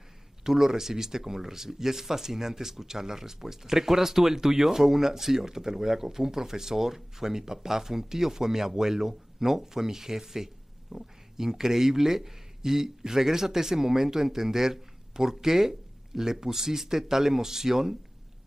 tú lo recibiste como lo recibiste. Y es fascinante escuchar las respuestas. ¿recuerdas tú el tuyo? Fue una, sí, ahorita te lo voy a... Fue un profesor, fue mi papá, fue un tío, fue mi abuelo, ¿no? Fue mi jefe, ¿no? Increíble. Y regrésate a ese momento a entender por qué le pusiste tal emoción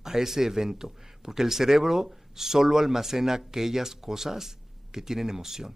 a ese evento. Porque el cerebro solo almacena aquellas cosas que tienen emoción.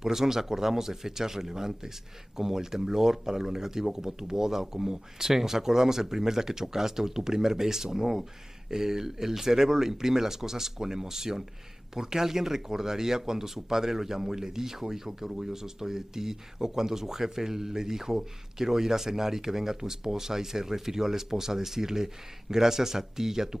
Por eso nos acordamos de fechas relevantes, como el temblor para lo negativo, como tu boda, o como Sí. nos acordamos el primer día que chocaste, o tu primer beso, ¿no? El, el cerebro le imprime las cosas con emoción. ¿Por qué alguien recordaría cuando su padre lo llamó y le dijo, hijo, qué orgulloso estoy de ti? O cuando su jefe le dijo, quiero ir a cenar y que venga tu esposa, y se refirió a la esposa a decirle, gracias a ti y a tu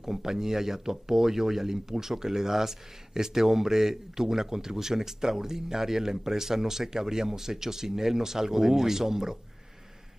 compañía y a tu apoyo y al impulso que le das, este hombre tuvo una contribución extraordinaria en la empresa, no sé qué habríamos hecho sin él, no salgo de mi asombro.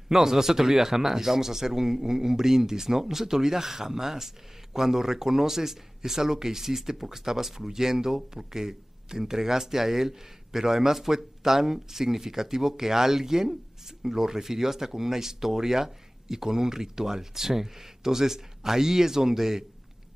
No, no se te olvida jamás. Y vamos a hacer un, un- un brindis, ¿no? No se te olvida jamás. Cuando reconoces es algo que hiciste porque estabas fluyendo, porque te entregaste a él, pero además fue tan significativo que alguien lo refirió hasta con una historia y con un ritual. Sí. Entonces, ahí es donde,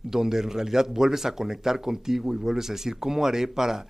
donde en realidad vuelves a conectar contigo y vuelves a decir, ¿cómo haré para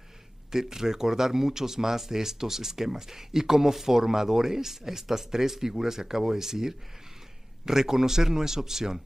te- recordar muchos más de estos esquemas? Y como formadores, a estas tres figuras que acabo de decir, reconocer no es opción.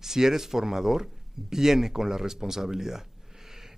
Si eres formador, viene con la responsabilidad.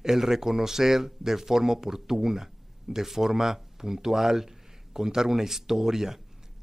El reconocer de forma oportuna, de forma puntual, contar una historia,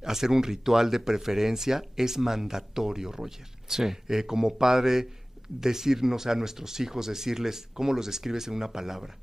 hacer un ritual de preferencia, es mandatorio, Roger. Sí. Eh, como padre, decirnos a nuestros hijos, decirles cómo los describes en una palabra.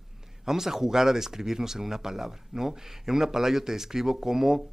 Vamos a jugar a describirnos en una palabra, ¿no? En una palabra yo te describo como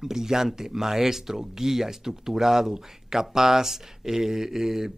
brillante, maestro, guía, estructurado, capaz, eh, eh,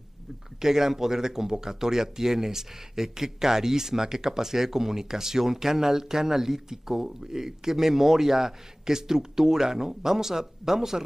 qué gran poder de convocatoria tienes, eh, qué carisma, qué capacidad de comunicación, qué, anal, qué analítico, eh, qué memoria, qué estructura, ¿no? Vamos a, vamos a,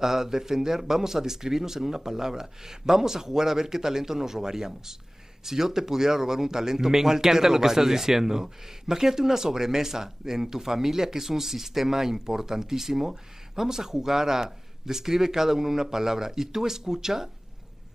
a, defender, vamos a describirnos en una palabra, vamos a jugar a ver qué talento nos robaríamos. Si yo te pudiera robar un talento, Me ¿cuál encanta te lo que estás diciendo. ¿no? Imagínate una sobremesa en tu familia, que es un sistema importantísimo. Vamos a jugar a describe cada uno una palabra y tú escucha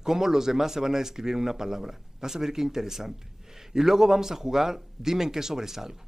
cómo los demás se van a describir una palabra. Vas a ver qué interesante. Y luego vamos a jugar, dime en qué sobresalgo.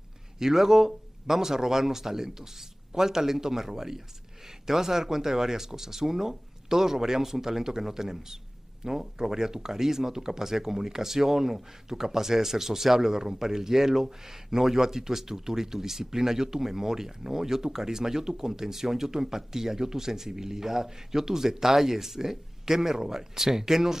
Y luego vamos a robar unos talentos. ¿Cuál talento me robarías? Te vas a dar cuenta de varias cosas. Uno, todos robaríamos un talento que no tenemos. ¿No? Robaría tu carisma, tu capacidad de comunicación, o tu capacidad de ser sociable o de romper el hielo, no yo a ti tu estructura y tu disciplina, yo tu memoria, ¿no? Yo tu carisma, yo tu contención, yo tu empatía, yo tu sensibilidad, yo tus detalles, ¿eh? ¿Qué me robaría? Sí. ¿Qué nos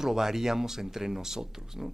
robaríamos entre nosotros? ¿no?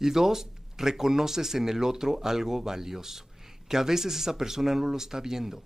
Y dos, reconoces en el otro algo valioso, que a veces esa persona no lo está viendo.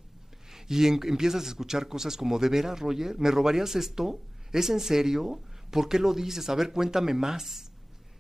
Y en, empiezas a escuchar cosas como, ¿de veras, Roger? ¿Me robarías esto? ¿Es en serio? ¿Por qué lo dices? A ver, cuéntame más.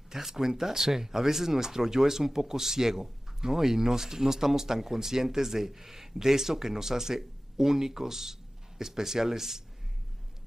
¿Te das cuenta? Sí. A veces nuestro yo es un poco ciego, ¿no? Y no, no estamos tan conscientes de, de eso que nos hace únicos, especiales,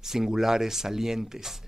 singulares, salientes.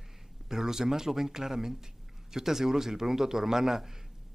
Pero los demás lo ven claramente. Yo te aseguro, si le pregunto a tu hermana,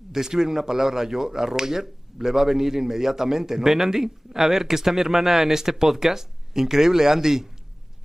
describe una palabra a, yo, a Roger, le va a venir inmediatamente, ¿no? Ven, Andy. A ver, que está mi hermana en este podcast. Increíble, Andy.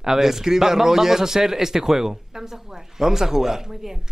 A ver, Describe va- a va- Roger. vamos a hacer este juego. Vamos a jugar. Vamos a jugar. Muy bien.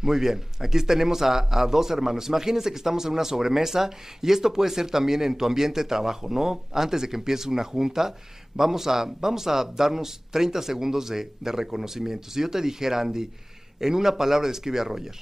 Muy bien, aquí tenemos a, a dos hermanos. Imagínense que estamos en una sobremesa y esto puede ser también en tu ambiente de trabajo, ¿no? Antes de que empiece una junta, vamos a, vamos a darnos 30 segundos de, de reconocimiento. Si yo te dijera, Andy, en una palabra describe a Roger,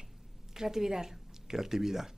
Creatividad. creatividad.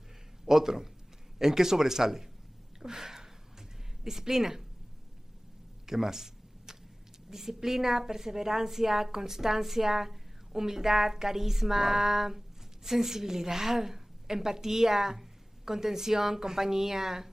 Otro, ¿en qué sobresale? Disciplina. ¿Qué más? Disciplina, perseverancia, constancia, humildad, carisma, sensibilidad, empatía, contención, compañía.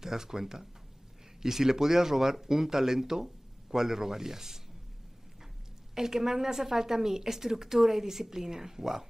¿Te das cuenta? Y si le pudieras robar un talento, ¿cuál le robarías? El que más me hace falta a mí, estructura y disciplina. Wow.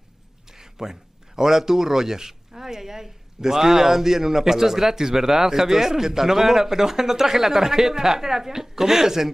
Bueno, ahora tú, Roger. Ay, ay, ay. Describe Wow. a Andy en una palabra. Esto es gratis, ¿verdad, Javier? es- ¿qué tal? No, me ¿Cómo? van a- no, no traje la ¿No van a cobrar la tarjeta.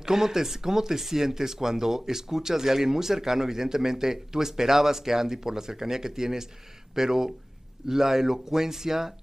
cómo, te, ¿Cómo te sientes cuando escuchas de alguien muy cercano? Evidentemente, tú esperabas que Andy, por la cercanía que tienes, pero la elocuencia,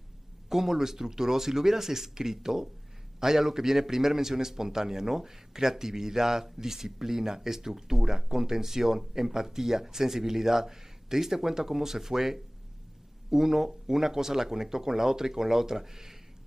¿cómo lo estructuró? Si lo hubieras escrito, hay algo que viene, primer mención espontánea, ¿no? Creatividad, disciplina, estructura, contención, empatía, sensibilidad. ¿Te diste cuenta cómo se fue uno, una cosa la conectó con la otra y con la otra?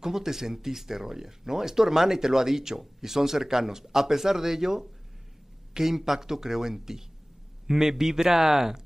¿Cómo te sentiste, Roger? ¿No? Es tu hermana y te lo ha dicho, y son cercanos. A pesar de ello, ¿qué impacto creó en ti? Me vibra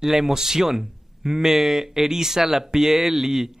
la emoción. Me eriza la piel y.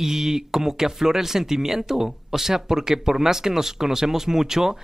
Y como que aflora el sentimiento. O sea, porque por más que nos conocemos mucho,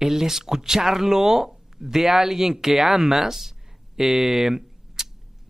el escucharlo de alguien que amas, eh,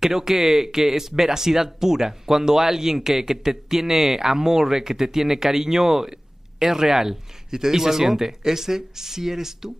creo que, que es veracidad pura. Cuando alguien que, que te tiene amor, eh, que te tiene cariño, es real. Y te digo algo, siente. ese sí eres tú.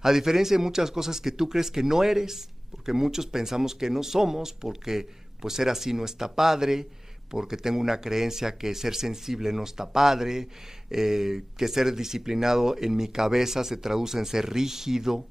A diferencia de muchas cosas que tú crees que no eres, porque muchos pensamos que no somos, porque pues ser así no está padre, porque tengo una creencia que ser sensible no está padre, eh, que ser disciplinado en mi cabeza se traduce en ser rígido,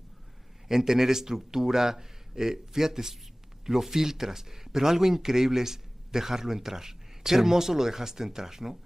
en tener estructura. eh, fíjate, lo filtras, pero algo increíble es dejarlo entrar. Qué Sí. hermoso lo dejaste entrar, ¿no?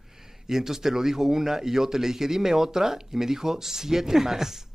Y entonces te lo dijo una y yo te le dije, dime otra, y me dijo siete más.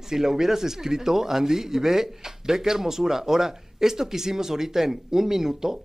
si la hubieras escrito, Andy, y ve, ve qué hermosura. Ahora, esto que hicimos ahorita en un minuto,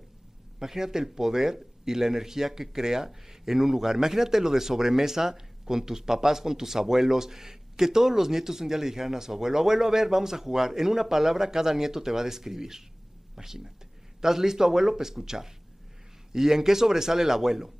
imagínate el poder y la energía que crea en un lugar. Imagínate lo de sobremesa con tus papás, con tus abuelos, que todos los nietos un día le dijeran a su abuelo, abuelo, a ver, vamos a jugar. En una palabra cada nieto te va a describir. Imagínate. ¿Estás listo, abuelo, para escuchar? ¿Y en qué sobresale el abuelo?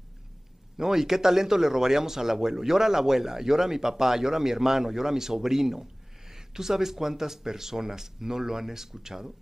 ¿No? ¿Y qué talento le robaríamos al abuelo? Llora la abuela, llora mi papá, llora mi hermano, llora mi sobrino. ¿Tú sabes cuántas personas no lo han escuchado?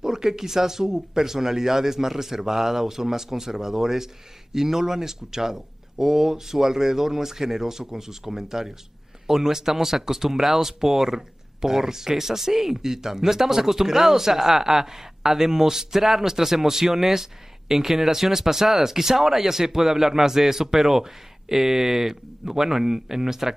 Porque quizás su personalidad es más reservada o son más conservadores y no lo han escuchado. O su alrededor no es generoso con sus comentarios. O no estamos acostumbrados por porque es así. Y también no estamos acostumbrados a, creencias. a- a- a demostrar nuestras emociones en generaciones pasadas. Quizá ahora ya se puede hablar más de eso, pero eh, bueno, en, en nuestra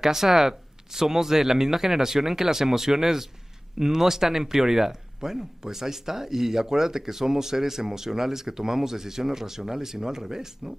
casa somos de la misma generación en que las emociones no están en prioridad. Bueno, pues ahí está. Y acuérdate que somos seres emocionales que tomamos decisiones racionales y no al revés, ¿no?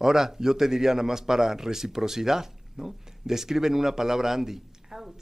Ahora, yo te diría nada más para reciprocidad, ¿no? Describe en una palabra, Andy, Out.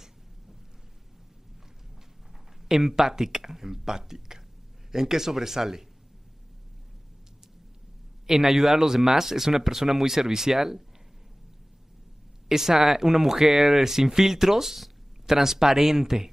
Empática. empática. ¿En qué sobresale? en ayudar a los demás, es una persona muy servicial, es una mujer sin filtros, transparente,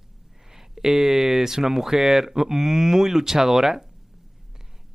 es una mujer muy luchadora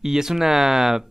y es una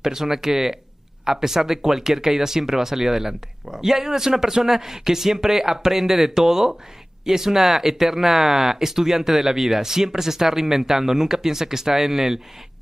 persona que a pesar de cualquier caída siempre va a salir adelante. Wow. Y es una persona que siempre aprende de todo y es una eterna estudiante de la vida. Siempre se está reinventando. Nunca piensa que está en el.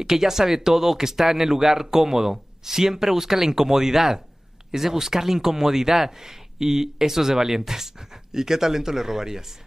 que ya sabe todo que está en el lugar cómodo. Siempre busca la incomodidad. Es de buscar la incomodidad. Y eso es de valientes. ¿Y qué talento le robarías?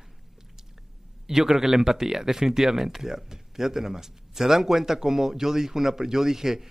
Yo creo que la empatía, definitivamente. Fíjate, fíjate nada más. ¿Se dan cuenta cómo yo dije, una, yo dije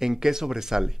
en qué sobresale?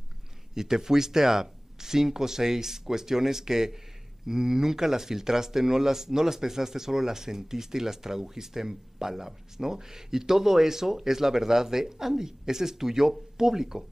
Y te fuiste a cinco o seis cuestiones que nunca las filtraste, no las, no las pensaste, solo las sentiste y las tradujiste en palabras, ¿no? Y todo eso es la verdad de Andy. Ese es tu yo público.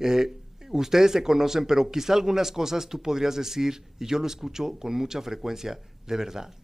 Eh, ustedes se conocen, pero quizá algunas cosas tú podrías decir, y yo lo escucho con mucha frecuencia, de verdad.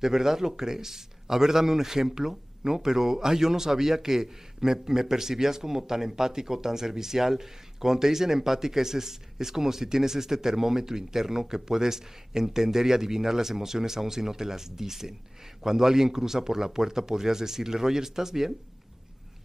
¿De verdad lo crees? A ver, dame un ejemplo, ¿no? Pero, ay, yo no sabía que me, me percibías como tan empático, tan servicial. Cuando te dicen empática, es, es, es como si tienes este termómetro interno que puedes entender y adivinar las emociones aun si no te las dicen. Cuando alguien cruza por la puerta, podrías decirle, Roger, ¿estás bien?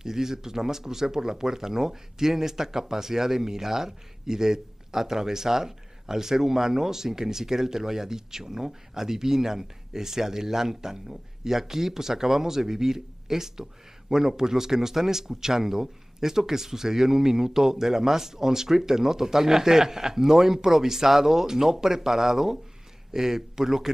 Y dice, pues nada más crucé por la puerta, ¿no? Tienen esta capacidad de mirar y de atravesar al ser humano sin que ni siquiera él te lo haya dicho, ¿no? Adivinan, eh, se adelantan, ¿no? Y aquí pues acabamos de vivir esto. Bueno, pues los que nos están escuchando, esto que sucedió en un minuto de la más unscripted, ¿no? Totalmente no improvisado, no preparado, eh, pues lo que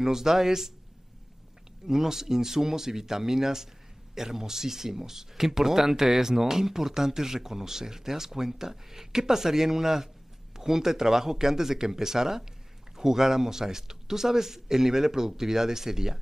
nos da es unos insumos y vitaminas hermosísimos. Qué ¿no? importante es, ¿no? Qué importante es reconocer, ¿te das cuenta? ¿Qué pasaría en una junta de trabajo que antes de que empezara jugáramos a esto? ¿Tú sabes el nivel de productividad de ese día?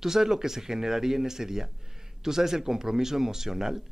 ¿Tú sabes lo que se generaría en ese día? ¿Tú sabes el compromiso emocional?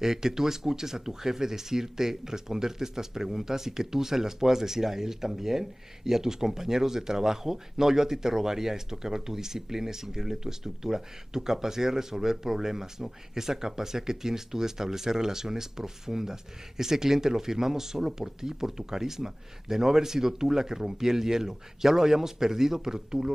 Eh, que tú escuches a tu jefe decirte, responderte estas preguntas y que tú se las puedas decir a él también y a tus compañeros de trabajo. No, yo a ti te robaría esto, que tu disciplina es increíble, tu estructura, tu capacidad de resolver problemas, ¿no? Esa capacidad que tienes tú de establecer relaciones profundas. Ese cliente lo firmamos solo por ti, por tu carisma, de no haber sido tú la que rompía el hielo. Ya lo habíamos perdido, pero tú lo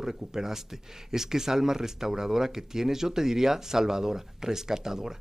recuperaste. Es que esa alma restauradora que tienes, yo te diría salvadora, rescatadora.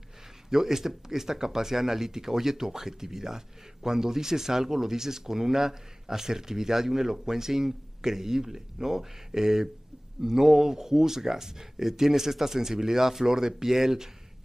Yo, este, esta capacidad analítica, oye tu objetividad. Cuando dices algo, lo dices con una asertividad y una elocuencia increíble, ¿no? Eh, no juzgas, eh, tienes esta sensibilidad a flor de piel.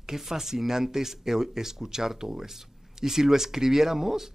Qué fascinante es eh, escuchar todo eso. Y si lo escribiéramos,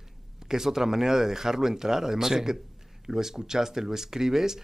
que es otra manera de dejarlo entrar, además Sí. de que lo escuchaste, lo escribes,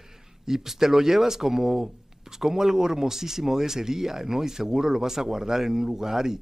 y pues te lo llevas como, pues, como algo hermosísimo de ese día, ¿no? Y seguro lo vas a guardar en un lugar y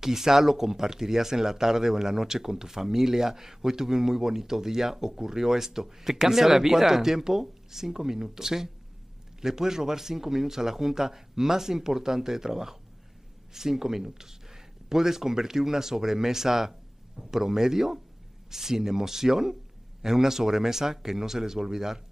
quizá lo compartirías en la tarde o en la noche con tu familia. Hoy tuve un muy bonito día, ocurrió esto. Te ¿Y cambia la saben vida. ¿Cuánto tiempo? Cinco minutos. Sí. Le puedes robar cinco minutos a la junta más importante de trabajo. Cinco minutos. Puedes convertir una sobremesa promedio, sin emoción, en una sobremesa que no se les va a olvidar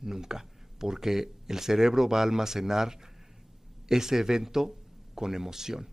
nunca. Porque el cerebro va a almacenar ese evento con emoción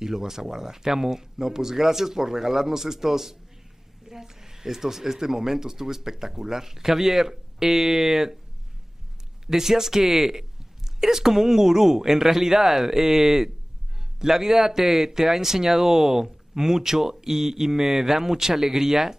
y lo vas a guardar. Te amo. No, pues gracias por regalarnos estos, Gracias. estos, este momento. Estuvo espectacular. Javier, eh, decías que eres como un gurú, en realidad. Eh, la vida te, ha enseñado mucho y, me da mucha alegría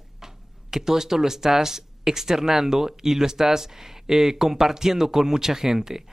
que todo esto lo estás externando y lo estás eh, compartiendo con mucha gente.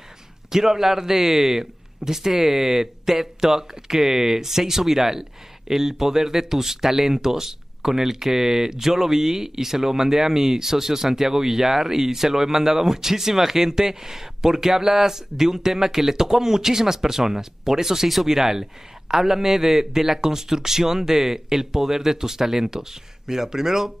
Quiero hablar de, de este TED Talk que se hizo viral, el poder de tus talentos, con el que yo lo vi y se lo mandé a mi socio Santiago Villar y se lo he mandado a muchísima gente porque hablas de un tema que le tocó a muchísimas personas, por eso se hizo viral. Háblame de, la construcción de poder de tus talentos. Mira, primero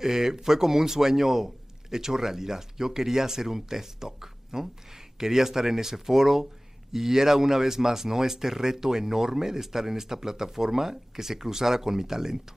eh, fue como un sueño hecho realidad. Yo quería hacer un TED Talk, ¿no? Quería estar en ese foro y era una vez más, ¿no? Este reto enorme de estar en esta plataforma que se cruzara con mi talento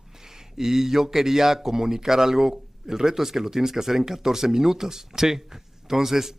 y yo quería comunicar algo. El reto es que lo tienes que hacer en 14 minutos. Sí. Entonces,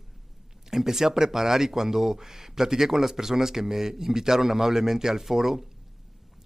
empecé a preparar y cuando platiqué con las personas que me invitaron amablemente al foro,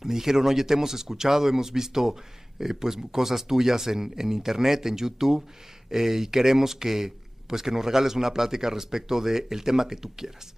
me dijeron, oye, te hemos escuchado, hemos visto eh, pues cosas tuyas en, internet, en YouTube, eh, y queremos que pues que nos regales una plática respecto del tema que tú quieras.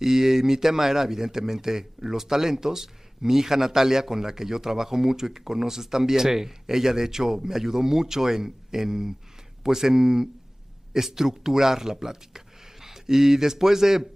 Y eh, mi tema era evidentemente los talentos, mi hija Natalia, con la que yo trabajo mucho y que conoces también, ella de hecho me ayudó mucho en, en, pues en estructurar la plática. Y después de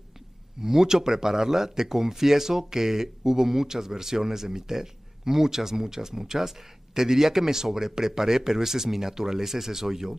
mucho prepararla, te confieso que hubo muchas versiones de mi TED, muchas, muchas, muchas. Te diría que me sobrepreparé, pero esa es mi naturaleza, ese soy yo.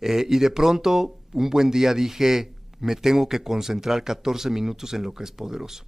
Eh, y de pronto, un buen día dije, me tengo que concentrar 14 minutos en lo que es poderoso.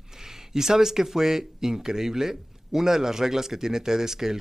¿Y sabes qué fue increíble? Una de las reglas que tiene TED es que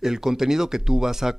el, contenido que tú vas a,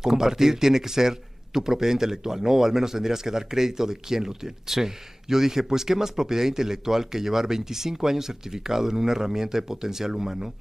compartir, tiene que ser tu propiedad intelectual, ¿no? O al menos tendrías que dar crédito de quién lo tiene. Sí. Yo dije, pues qué más propiedad intelectual que llevar 25 años certificado en una herramienta de potencial humano.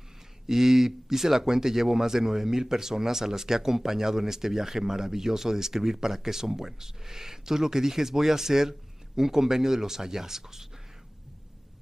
Y hice la cuenta y llevo más de 9 mil personas a las que he acompañado en este viaje maravilloso de escribir para qué son buenos. Entonces lo que dije es, voy a hacer un convenio de los hallazgos.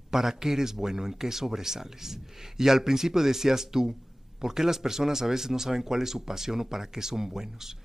¿para qué eres bueno? ¿En qué sobresales? Y al principio decías tú, ¿por qué las personas a veces no saben cuál es su pasión o para qué son buenos?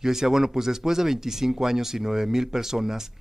Yo decía, bueno, pues después de 25 años y 9 mil personas,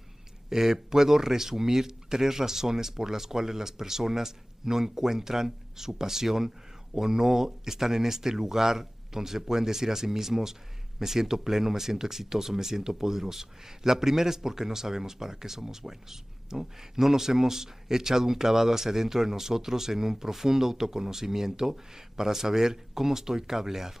eh, puedo resumir tres razones por las cuales las personas no encuentran su pasión o no están en este lugar donde se pueden decir a sí mismos, me siento pleno, me siento exitoso, me siento poderoso. La primera es porque no sabemos para qué somos buenos. ¿no? nos hemos echado un clavado hacia dentro de nosotros en un profundo autoconocimiento para saber cómo estoy cableado,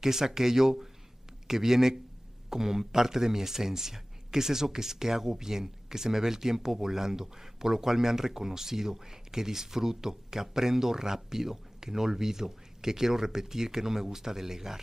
qué es aquello que viene como parte de mi esencia, qué es eso que, es, que hago bien, que se me ve el tiempo volando, por lo cual me han reconocido, que disfruto, que aprendo rápido, que no olvido, que quiero repetir, que no me gusta delegar.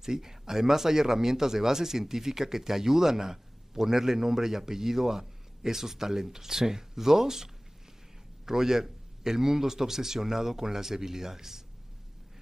¿sí? Además hay herramientas de base científica que te ayudan a ponerle nombre y apellido a esos talentos. Dos, Roger, el mundo está obsesionado con las debilidades.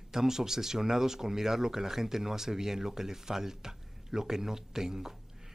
Estamos obsesionados con mirar lo que la gente no hace bien, lo que le falta, lo que no tengo.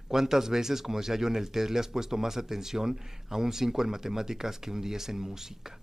¿Cuántas veces, como decía yo en el test, le has puesto más atención a un 5 en matemáticas que un 10 en música?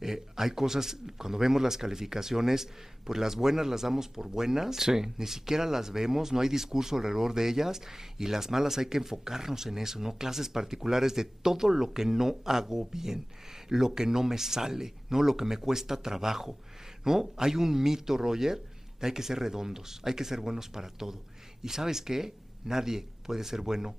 Eh, hay cosas, cuando vemos las calificaciones, pues las buenas las damos por buenas, ni siquiera las vemos, no hay discurso alrededor de ellas, y las malas hay que enfocarnos en eso, ¿no? Clases particulares de todo lo que no hago bien, lo que no me sale, ¿no? Lo que me cuesta trabajo, ¿no? Hay un mito, Roger, hay que ser redondos, hay que ser buenos para todo. ¿Y sabes qué? Nadie puede ser bueno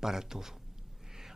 para todo.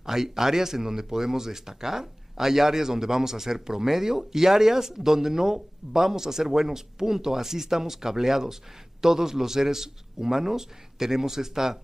Hay áreas en donde podemos destacar, hay áreas donde vamos a ser promedio y áreas donde no vamos a ser buenos, punto. Así estamos cableados. Todos los seres humanos tenemos esta,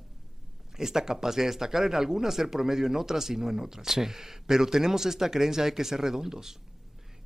esta capacidad de destacar en algunas, ser promedio en otras y no en otras. Pero tenemos esta creencia de que ser redondos.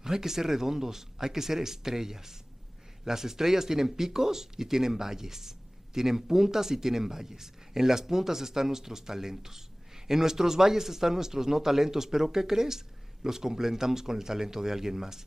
No hay que ser redondos, hay que ser estrellas. Las estrellas tienen picos y tienen valles. Tienen puntas y tienen valles. En las puntas están nuestros talentos. En nuestros valles están nuestros no talentos, pero ¿qué crees? Los complementamos con el talento de alguien más.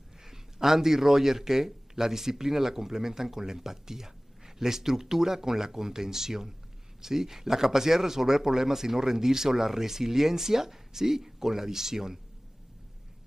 Andy y Roger, que la disciplina la complementan con la empatía, la estructura con la contención, ¿sí? la capacidad de resolver problemas y no rendirse o la resiliencia ¿sí? con la visión.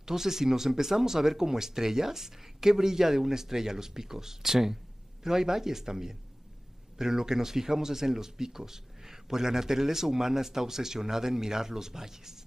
Entonces, si nos empezamos a ver como estrellas, ¿qué brilla de una estrella? Los picos. Sí. Pero hay valles también. Pero en lo que nos fijamos es en los picos, pues la naturaleza humana está obsesionada en mirar los valles,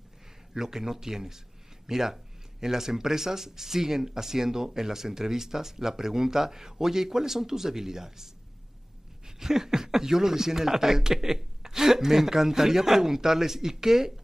lo que no tienes. Mira, En las empresas siguen haciendo en las entrevistas la pregunta, oye, ¿y cuáles son tus debilidades? Y yo lo decía en el TED. ¿Qué? Me encantaría preguntarles, ¿y qué,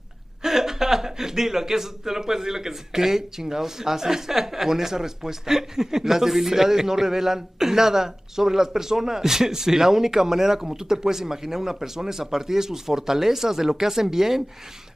Dilo, que eso te lo puedes decir lo que sea. qué chingados haces con esa respuesta? Las No debilidades sé. no revelan nada sobre las personas. Sí. La única manera como tú te puedes imaginar una persona es a partir de sus fortalezas, de lo que hacen bien.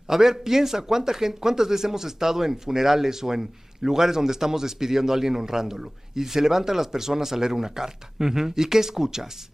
A ver, piensa, ¿cuánta gente, ¿cuántas veces hemos estado en funerales o en lugares donde estamos despidiendo a alguien honrándolo? Y se levantan las personas a leer una carta. ¿Y qué escuchas?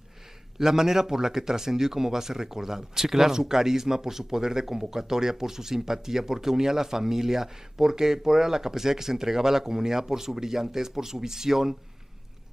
La manera por la que trascendió y cómo va a ser recordado. Sí, claro. Por su carisma, por su poder de convocatoria, por su simpatía, porque unía a la familia, porque por la capacidad que se entregaba a la comunidad, por su brillantez, por su visión.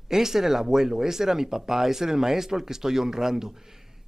Ese era el abuelo, ese era mi papá, ese era el maestro al que estoy honrando.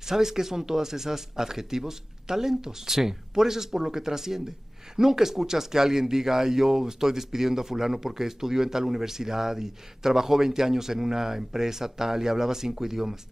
¿Sabes qué son todas esas adjetivos? Talentos. Sí. Por eso es por lo que trasciende. Nunca escuchas que alguien diga, "Ay, yo estoy despidiendo a fulano porque estudió en tal universidad y trabajó 20 años en una empresa tal y hablaba cinco idiomas.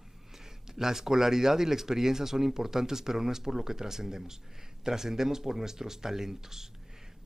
La escolaridad y la experiencia son importantes, pero no es por lo que trascendemos. Trascendemos por nuestros talentos.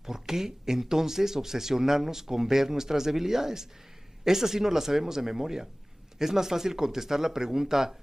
¿Por qué entonces obsesionarnos con ver nuestras debilidades? Esas sí no las sabemos de memoria. Es más fácil contestar la pregunta,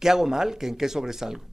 ¿qué hago mal? que en qué sobresalgo.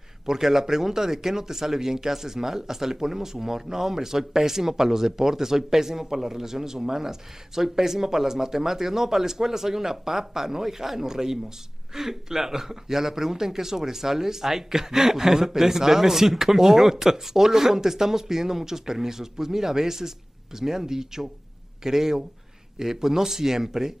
Porque a la pregunta de qué no te sale bien, qué haces mal, hasta le ponemos humor. No, hombre, soy pésimo para los deportes, soy pésimo para las relaciones humanas, soy pésimo para las matemáticas. No, para la escuela soy una papa, ¿no? Y ja, nos reímos. Claro. Y a la pregunta en qué sobresales, Ay, no, pues no lo he pensado. Denme cinco O- minutos. O, lo contestamos pidiendo muchos permisos. Pues mira, a veces, pues me han dicho, creo, eh, pues no siempre,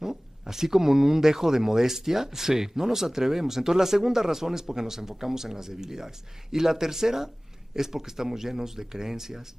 ¿no? Así como en un dejo de modestia, Sí. no nos atrevemos. Entonces la segunda razón es porque nos enfocamos en las debilidades. Y la tercera es porque estamos llenos de creencias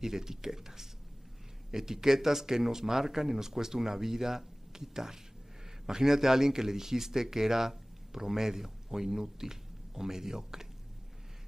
y de etiquetas. Etiquetas que nos marcan y nos cuesta una vida quitar. Imagínate a alguien que le dijiste que era promedio o inútil o mediocre.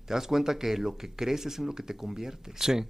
Te das cuenta que lo que crees es en lo que te conviertes. Sí.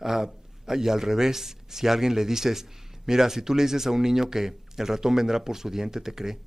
Ah, y al revés, si a alguien le dices, mira, si tú le dices a un niño que el ratón vendrá por su diente, te cree.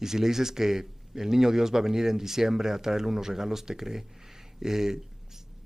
Y si le dices que el niño Dios va a venir en diciembre a traerle unos regalos, te cree. Eh,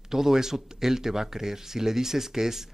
todo eso él te va a creer. Si le dices que es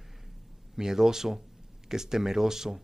miedoso, que es temeroso,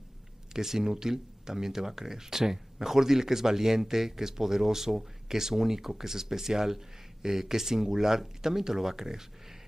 que es inútil, también te va a creer. Sí. Mejor dile que es valiente, que es poderoso, que es único, que es especial, eh, que es singular, y también te lo va a creer.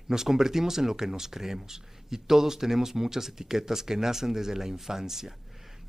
Nos convertimos en lo que nos creemos, y todos tenemos muchas etiquetas que nacen desde la infancia,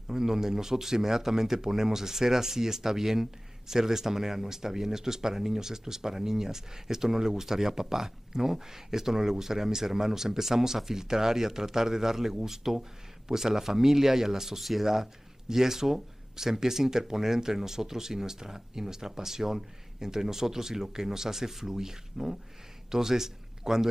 en donde nosotros inmediatamente ponemos ser así está bien, ser de esta manera no está bien, esto es para niños, esto es para niñas, esto no le gustaría a papá, ¿no? Esto no le gustaría a mis hermanos. Empezamos a filtrar y a tratar de darle gusto pues a la familia y a la sociedad y eso se empieza a interponer entre nosotros y nuestra y nuestra pasión, entre nosotros y lo que nos hace fluir, ¿no? Entonces, cuando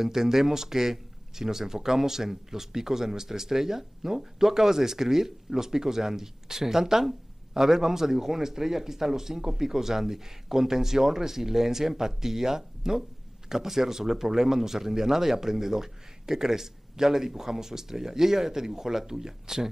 entendemos que si nos enfocamos en los picos de nuestra estrella, ¿no? Tú acabas de describir los picos de Andy. Sí. Tan tan. A ver, vamos a dibujar una estrella. Aquí están los cinco picos de Andy. Contención, resiliencia, empatía, ¿no? Capacidad de resolver problemas, no se rinde a nada y aprendedor. ¿Qué crees? Ya le dibujamos su estrella. Y ella ya te dibujó la tuya. Sí.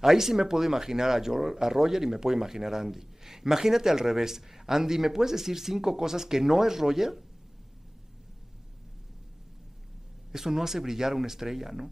Ahí sí me puedo imaginar a, Jo- a Roger y me puedo imaginar a Andy. Imagínate al revés. Andy, ¿me puedes decir cinco cosas que no es Roger? Eso no hace brillar a una estrella, ¿no?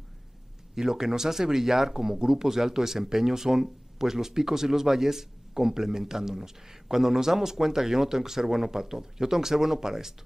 Y lo que nos hace brillar como grupos de alto desempeño son pues los picos y los valles complementándonos. Cuando nos damos cuenta que yo no tengo que ser bueno para todo, yo tengo que ser bueno para esto.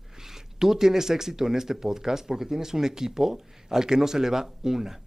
Tú tienes éxito en este podcast porque tienes un equipo al que no se le va una.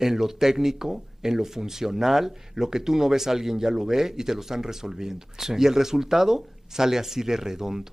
En lo técnico, en lo funcional, lo que tú no ves alguien ya lo ve y te lo están resolviendo. Sí. Y el resultado sale así de redondo.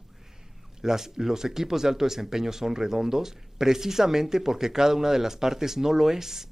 Las- los equipos de alto desempeño son redondos precisamente porque cada una de las partes no lo es.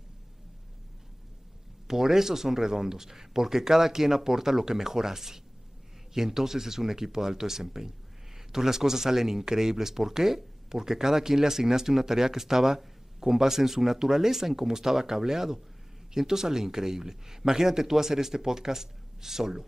Por eso son redondos, porque cada quien aporta lo que mejor hace. Y entonces es un equipo de alto desempeño. Entonces las cosas salen increíbles. ¿Por qué? Porque cada quien le asignaste una tarea que estaba con base en su naturaleza, en cómo estaba cableado. Y entonces sale increíble. Imagínate tú hacer este podcast solo.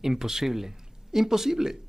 Imposible. Imposible.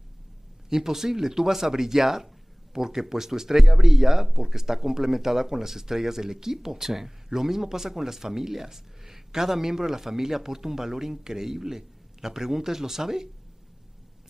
Imposible. Tú vas a brillar porque pues tu estrella brilla porque está complementada con las estrellas del equipo. Sí. Lo mismo pasa con las familias. Cada miembro de la familia aporta un valor increíble. La pregunta es, ¿lo sabe?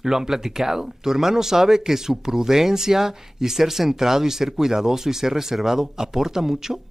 ¿Lo han platicado? ¿Tu hermano sabe que su prudencia y ser centrado y ser cuidadoso y ser reservado aporta mucho?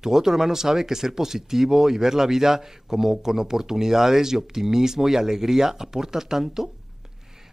Tu otro hermano sabe que ser positivo y ver la vida como con oportunidades y optimismo y alegría aporta tanto.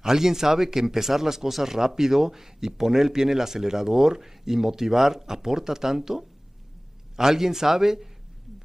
¿Alguien sabe que empezar las cosas rápido y poner el pie en el acelerador y motivar aporta tanto? ¿Alguien sabe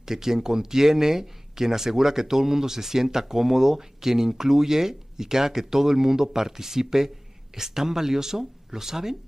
que quien contiene, quien asegura que todo el mundo se sienta cómodo, quien incluye y que haga que todo el mundo participe, es tan valioso? ¿Lo saben?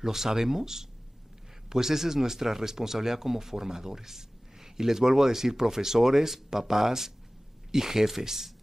¿Lo sabemos? Pues esa es nuestra responsabilidad como formadores. Y les vuelvo a decir, profesores, papás y jefes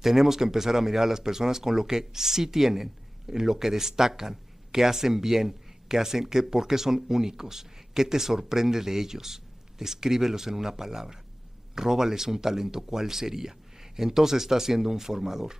tenemos que empezar a mirar a las personas con lo que sí tienen, en lo que destacan, que hacen bien, que hacen, que, por qué son únicos, qué te sorprende de ellos. Descríbelos en una palabra. Róbales un talento, ¿cuál sería? Entonces estás siendo un formador.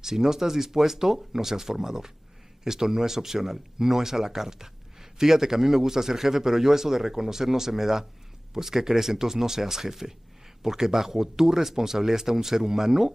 Si no estás dispuesto, no seas formador. Esto no es opcional, no es a la carta. Fíjate que a mí me gusta ser jefe, pero yo eso de reconocer no se me da. Pues, ¿qué crees? Entonces no seas jefe. Porque bajo tu responsabilidad está un ser humano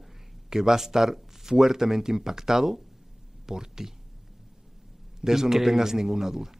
que va a estar fuertemente impactado por ti. De eso no tengas ninguna duda.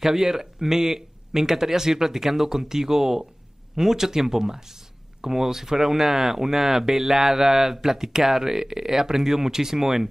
Javier, me, encantaría seguir platicando contigo mucho tiempo más. Como si fuera una, una velada, platicar. He aprendido muchísimo en,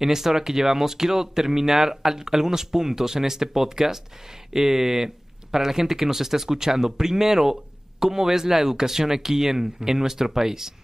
en esta hora que llevamos. Quiero terminar algunos puntos en este podcast eh, para la gente que nos está escuchando. Primero, ¿cómo ves la educación aquí en, en nuestro país?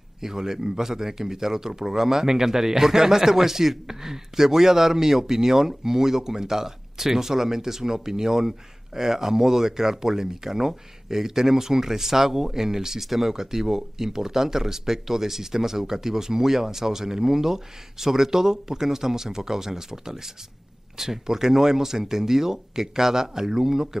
Híjole, vas a tener que invitar a otro programa. Me encantaría. Porque además te voy a decir, te voy a dar mi opinión muy documentada. No solamente es una opinión eh, a modo de crear polémica, ¿no? Eh, tenemos un rezago en el sistema educativo importante respecto de sistemas educativos muy avanzados en el mundo, sobre todo porque no estamos enfocados en las fortalezas. Sí. Porque no hemos entendido que cada alumno que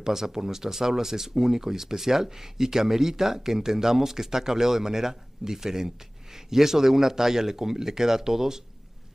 pasa por nuestras aulas es único y especial y que amerita que entendamos que está cableado de manera diferente. Y eso de una talla le, queda a todos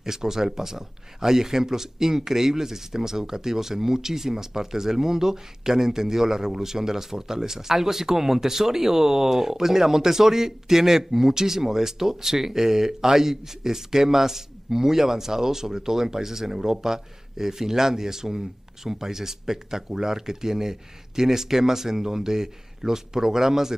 es cosa del pasado. Hay ejemplos increíbles de sistemas educativos en muchísimas partes del mundo que han entendido la revolución de las fortalezas. ¿Algo así como Montessori o...? Pues mira, Montessori tiene muchísimo de esto. Sí. Eh, hay esquemas muy avanzados, sobre todo en países en Europa. Eh, Finlandia es un, es un país espectacular que tiene, tiene esquemas en donde los programas de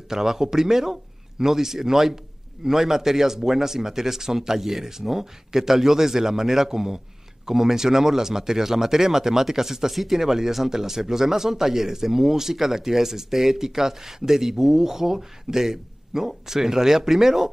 trabajo, primero, no, no hay no hay materias buenas y materias que son talleres, ¿no? ¿Qué tal yo desde la manera como, como mencionamos las materias? La materia de matemáticas, esta sí tiene validez ante la SEP. Los demás son talleres de música, de actividades estéticas, de dibujo, de, ¿no? En realidad, primero,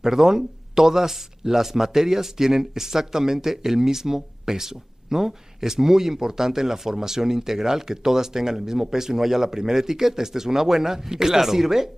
perdón, todas las materias tienen exactamente el mismo peso. ¿No? Es muy importante en la formación integral que todas tengan el mismo peso y no haya la primera etiqueta. Esta es una buena, esta sirve,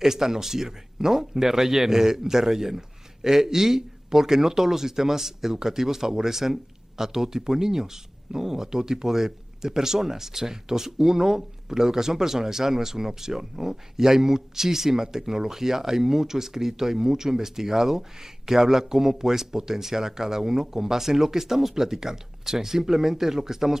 esta no sirve, ¿no? De relleno. Eh, de relleno. Eh, y porque no todos los sistemas educativos favorecen a todo tipo de niños, ¿no? A todo tipo de, personas. Entonces, uno, pues la educación personalizada no es una opción, ¿no? Y hay muchísima tecnología, hay mucho escrito, hay mucho investigado que habla cómo puedes potenciar a cada uno con base en lo que estamos platicando. Simplemente es lo que estamos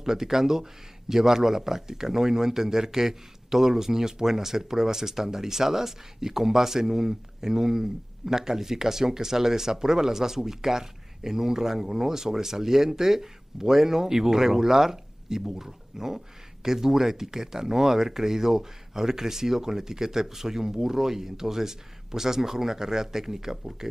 platicando, llevarlo a la práctica, ¿no? Y no entender que todos los niños pueden hacer pruebas estandarizadas y con base en, un, en una calificación que sale de esa prueba las vas a ubicar en un rango, ¿no? De sobresaliente, bueno, regular y burro, ¿no? Qué dura etiqueta, ¿no? Haber creído, haber crecido con la etiqueta de pues soy un burro y entonces pues haz mejor una carrera técnica porque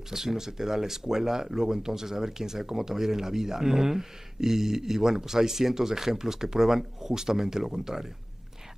pues, así no se te da la escuela, luego entonces a ver quién sabe cómo te va a ir en la vida, ¿no? y, y bueno, pues hay cientos de ejemplos que prueban justamente lo contrario.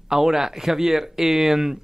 Ahora, Javier, em,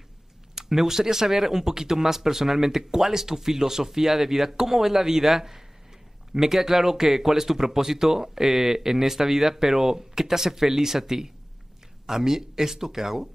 me gustaría saber un poquito más personalmente cuál es tu filosofía de vida, cómo ves la vida. Me queda claro que cuál es tu propósito eh, en esta vida, pero ¿qué te hace feliz a ti? A mí esto que hago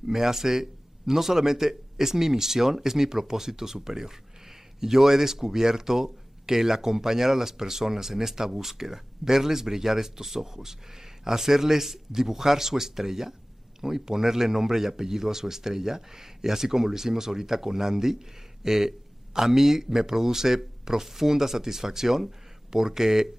me hace, no solamente es mi misión, es mi propósito superior. Yo he descubierto que el acompañar a las personas en esta búsqueda, verles brillar estos ojos, hacerles dibujar su estrella, y ponerle nombre y apellido a su estrella, y así como lo hicimos ahorita con Andy, eh, a mí me produce profunda satisfacción porque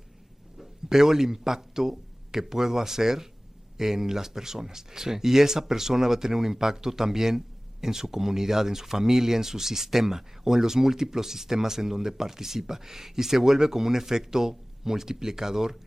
veo el impacto que puedo hacer en las personas. Y esa persona va a tener un impacto también en su comunidad, en su familia, en su sistema o en los múltiples sistemas en donde participa. Y se vuelve como un efecto multiplicador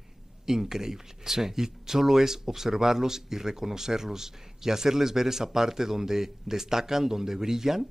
increíble. Sí. Y solo es observarlos y reconocerlos y hacerles ver esa parte donde destacan, donde brillan.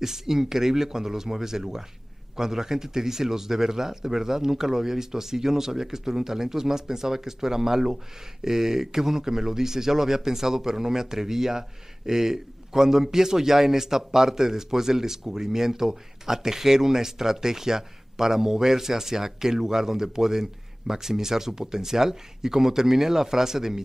Es increíble cuando los mueves de lugar. Cuando la gente te dice los de verdad, de verdad, nunca lo había visto así. Yo no sabía que esto era un talento. Es más, pensaba que esto era malo. Eh, qué bueno que me lo dices. Ya lo había pensado, pero no me atrevía. Eh, cuando empiezo ya en esta parte, después del descubrimiento, a tejer una estrategia para moverse hacia aquel lugar donde pueden maximizar su potencial. Y como terminé la frase de mi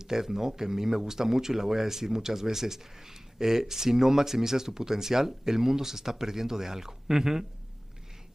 TED, ¿no? que a mí me gusta mucho y la voy a decir muchas veces, eh, si no maximizas tu potencial, el mundo se está perdiendo de algo.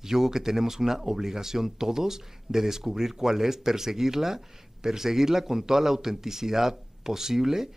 Yo creo que tenemos una obligación todos de descubrir cuál es, perseguirla, perseguirla con toda la autenticidad posible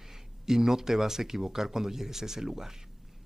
y no te vas a equivocar cuando llegues a ese lugar.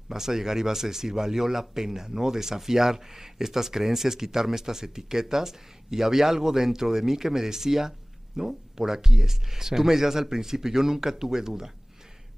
Vas a llegar y vas a decir, valió la pena, ¿no? Desafiar estas creencias, quitarme estas etiquetas. Y había algo dentro de mí que me decía, ¿no? Por aquí es. Sí. Tú me decías al principio, yo nunca tuve duda.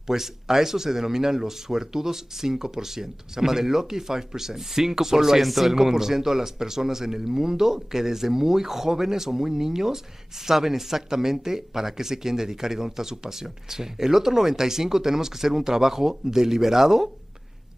Pues a eso se denominan los suertudos 5%. Se llama the lucky 5%. 5% Solo hay del mundo. 5% de las personas en el mundo que desde muy jóvenes o muy niños saben exactamente para qué se quieren dedicar y dónde está su pasión. Sí. El otro 95 tenemos que hacer un trabajo deliberado,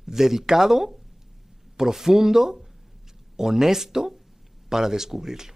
dedicado, profundo, honesto para descubrirlo.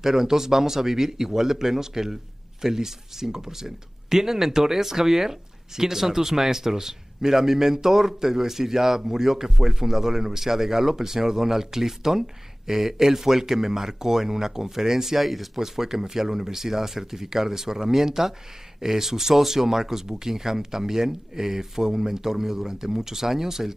Pero entonces vamos a vivir igual de plenos que el feliz 5%. ¿Tienen mentores, Javier? Sí, ¿Quiénes son tus maestros? Mira, mi mentor, te voy a decir, ya murió, que fue el fundador de la Universidad de Gallup, el señor Donald Clifton. Eh, él fue el que me marcó en una conferencia y después fue que me fui a la universidad a certificar de su herramienta. Eh, su socio, Marcus Buckingham, también eh, fue un mentor mío durante muchos años. Él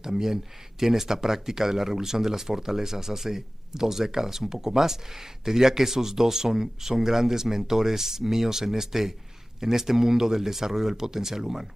también tiene esta práctica de la revolución de las fortalezas hace dos décadas, un poco más. Te diría que esos dos son, son grandes mentores míos en este, en este mundo del desarrollo del potencial humano.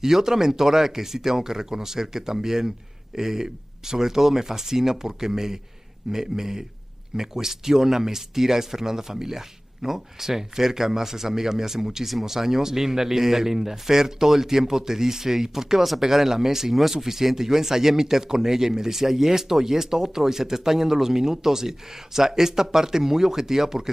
Y otra mentora que sí tengo que reconocer que también, eh, sobre todo me fascina porque me, me, me, me cuestiona, me estira, es Fernanda Familiar, ¿no? Sí. Fer, que además es amiga mía hace muchísimos años. Linda, linda, linda. Fer todo el tiempo te dice, ¿y por qué vas a pegar en la mesa? Y no es suficiente. Yo ensayé mi TED con ella y me decía, y esto, y esto otro, y se te están yendo los minutos. Y, o sea, esta parte muy objetiva porque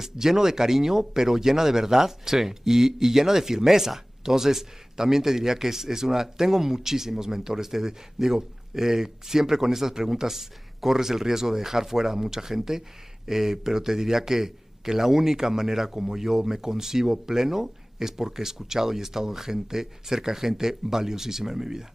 es lleno de cariño, pero llena de verdad Sí. y, y llena de firmeza. Entonces, también te diría que es, es una... Tengo muchísimos mentores, te digo, eh, siempre con estas preguntas corres el riesgo de dejar fuera a mucha gente, eh, pero te diría que, que la única manera como yo me concibo pleno es porque he escuchado y he estado en gente, cerca de gente valiosísima en mi vida.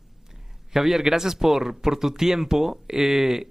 Javier, gracias por, por tu tiempo. Eh,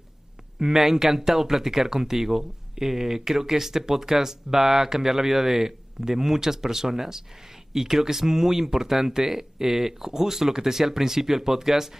me ha encantado platicar contigo. Eh, creo que este podcast va a cambiar la vida de, de muchas personas y creo que es muy importante, eh, ju- justo lo que te decía al principio del podcast,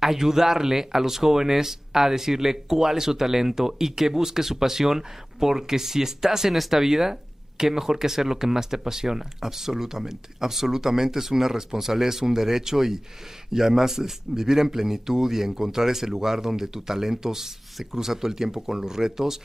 ayudarle a los jóvenes a decirle cuál es su talento y que busque su pasión, porque si estás en esta vida, qué mejor que hacer lo que más te apasiona. Absolutamente, absolutamente es una responsabilidad, es un derecho y, y además es vivir en plenitud y encontrar ese lugar donde tu talento se cruza todo el tiempo con los retos,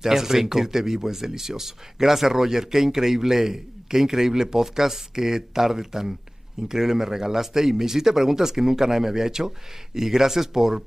te Es hace rico. sentirte vivo, es delicioso. Gracias Roger, qué increíble, qué increíble podcast, qué tarde tan increíble me regalaste y me hiciste preguntas que nunca nadie me había hecho y gracias por,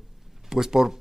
pues por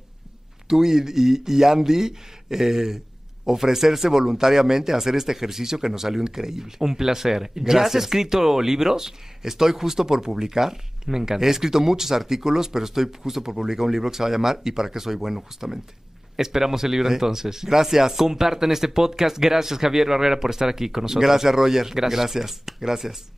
tú y, y- y Andy eh, ofrecerse voluntariamente a hacer este ejercicio que nos salió increíble. Un placer. ¿Ya has escrito libros? Estoy justo por publicar. Me encanta. He escrito muchos artículos, pero estoy justo por publicar un libro que se va a llamar ¿Y para qué soy bueno? justamente. Esperamos el libro ¿Eh? entonces. Gracias. Compartan este podcast. Gracias, Javier Barrera, por estar aquí con nosotros. Gracias, Roger. Gracias. Gracias. Gracias.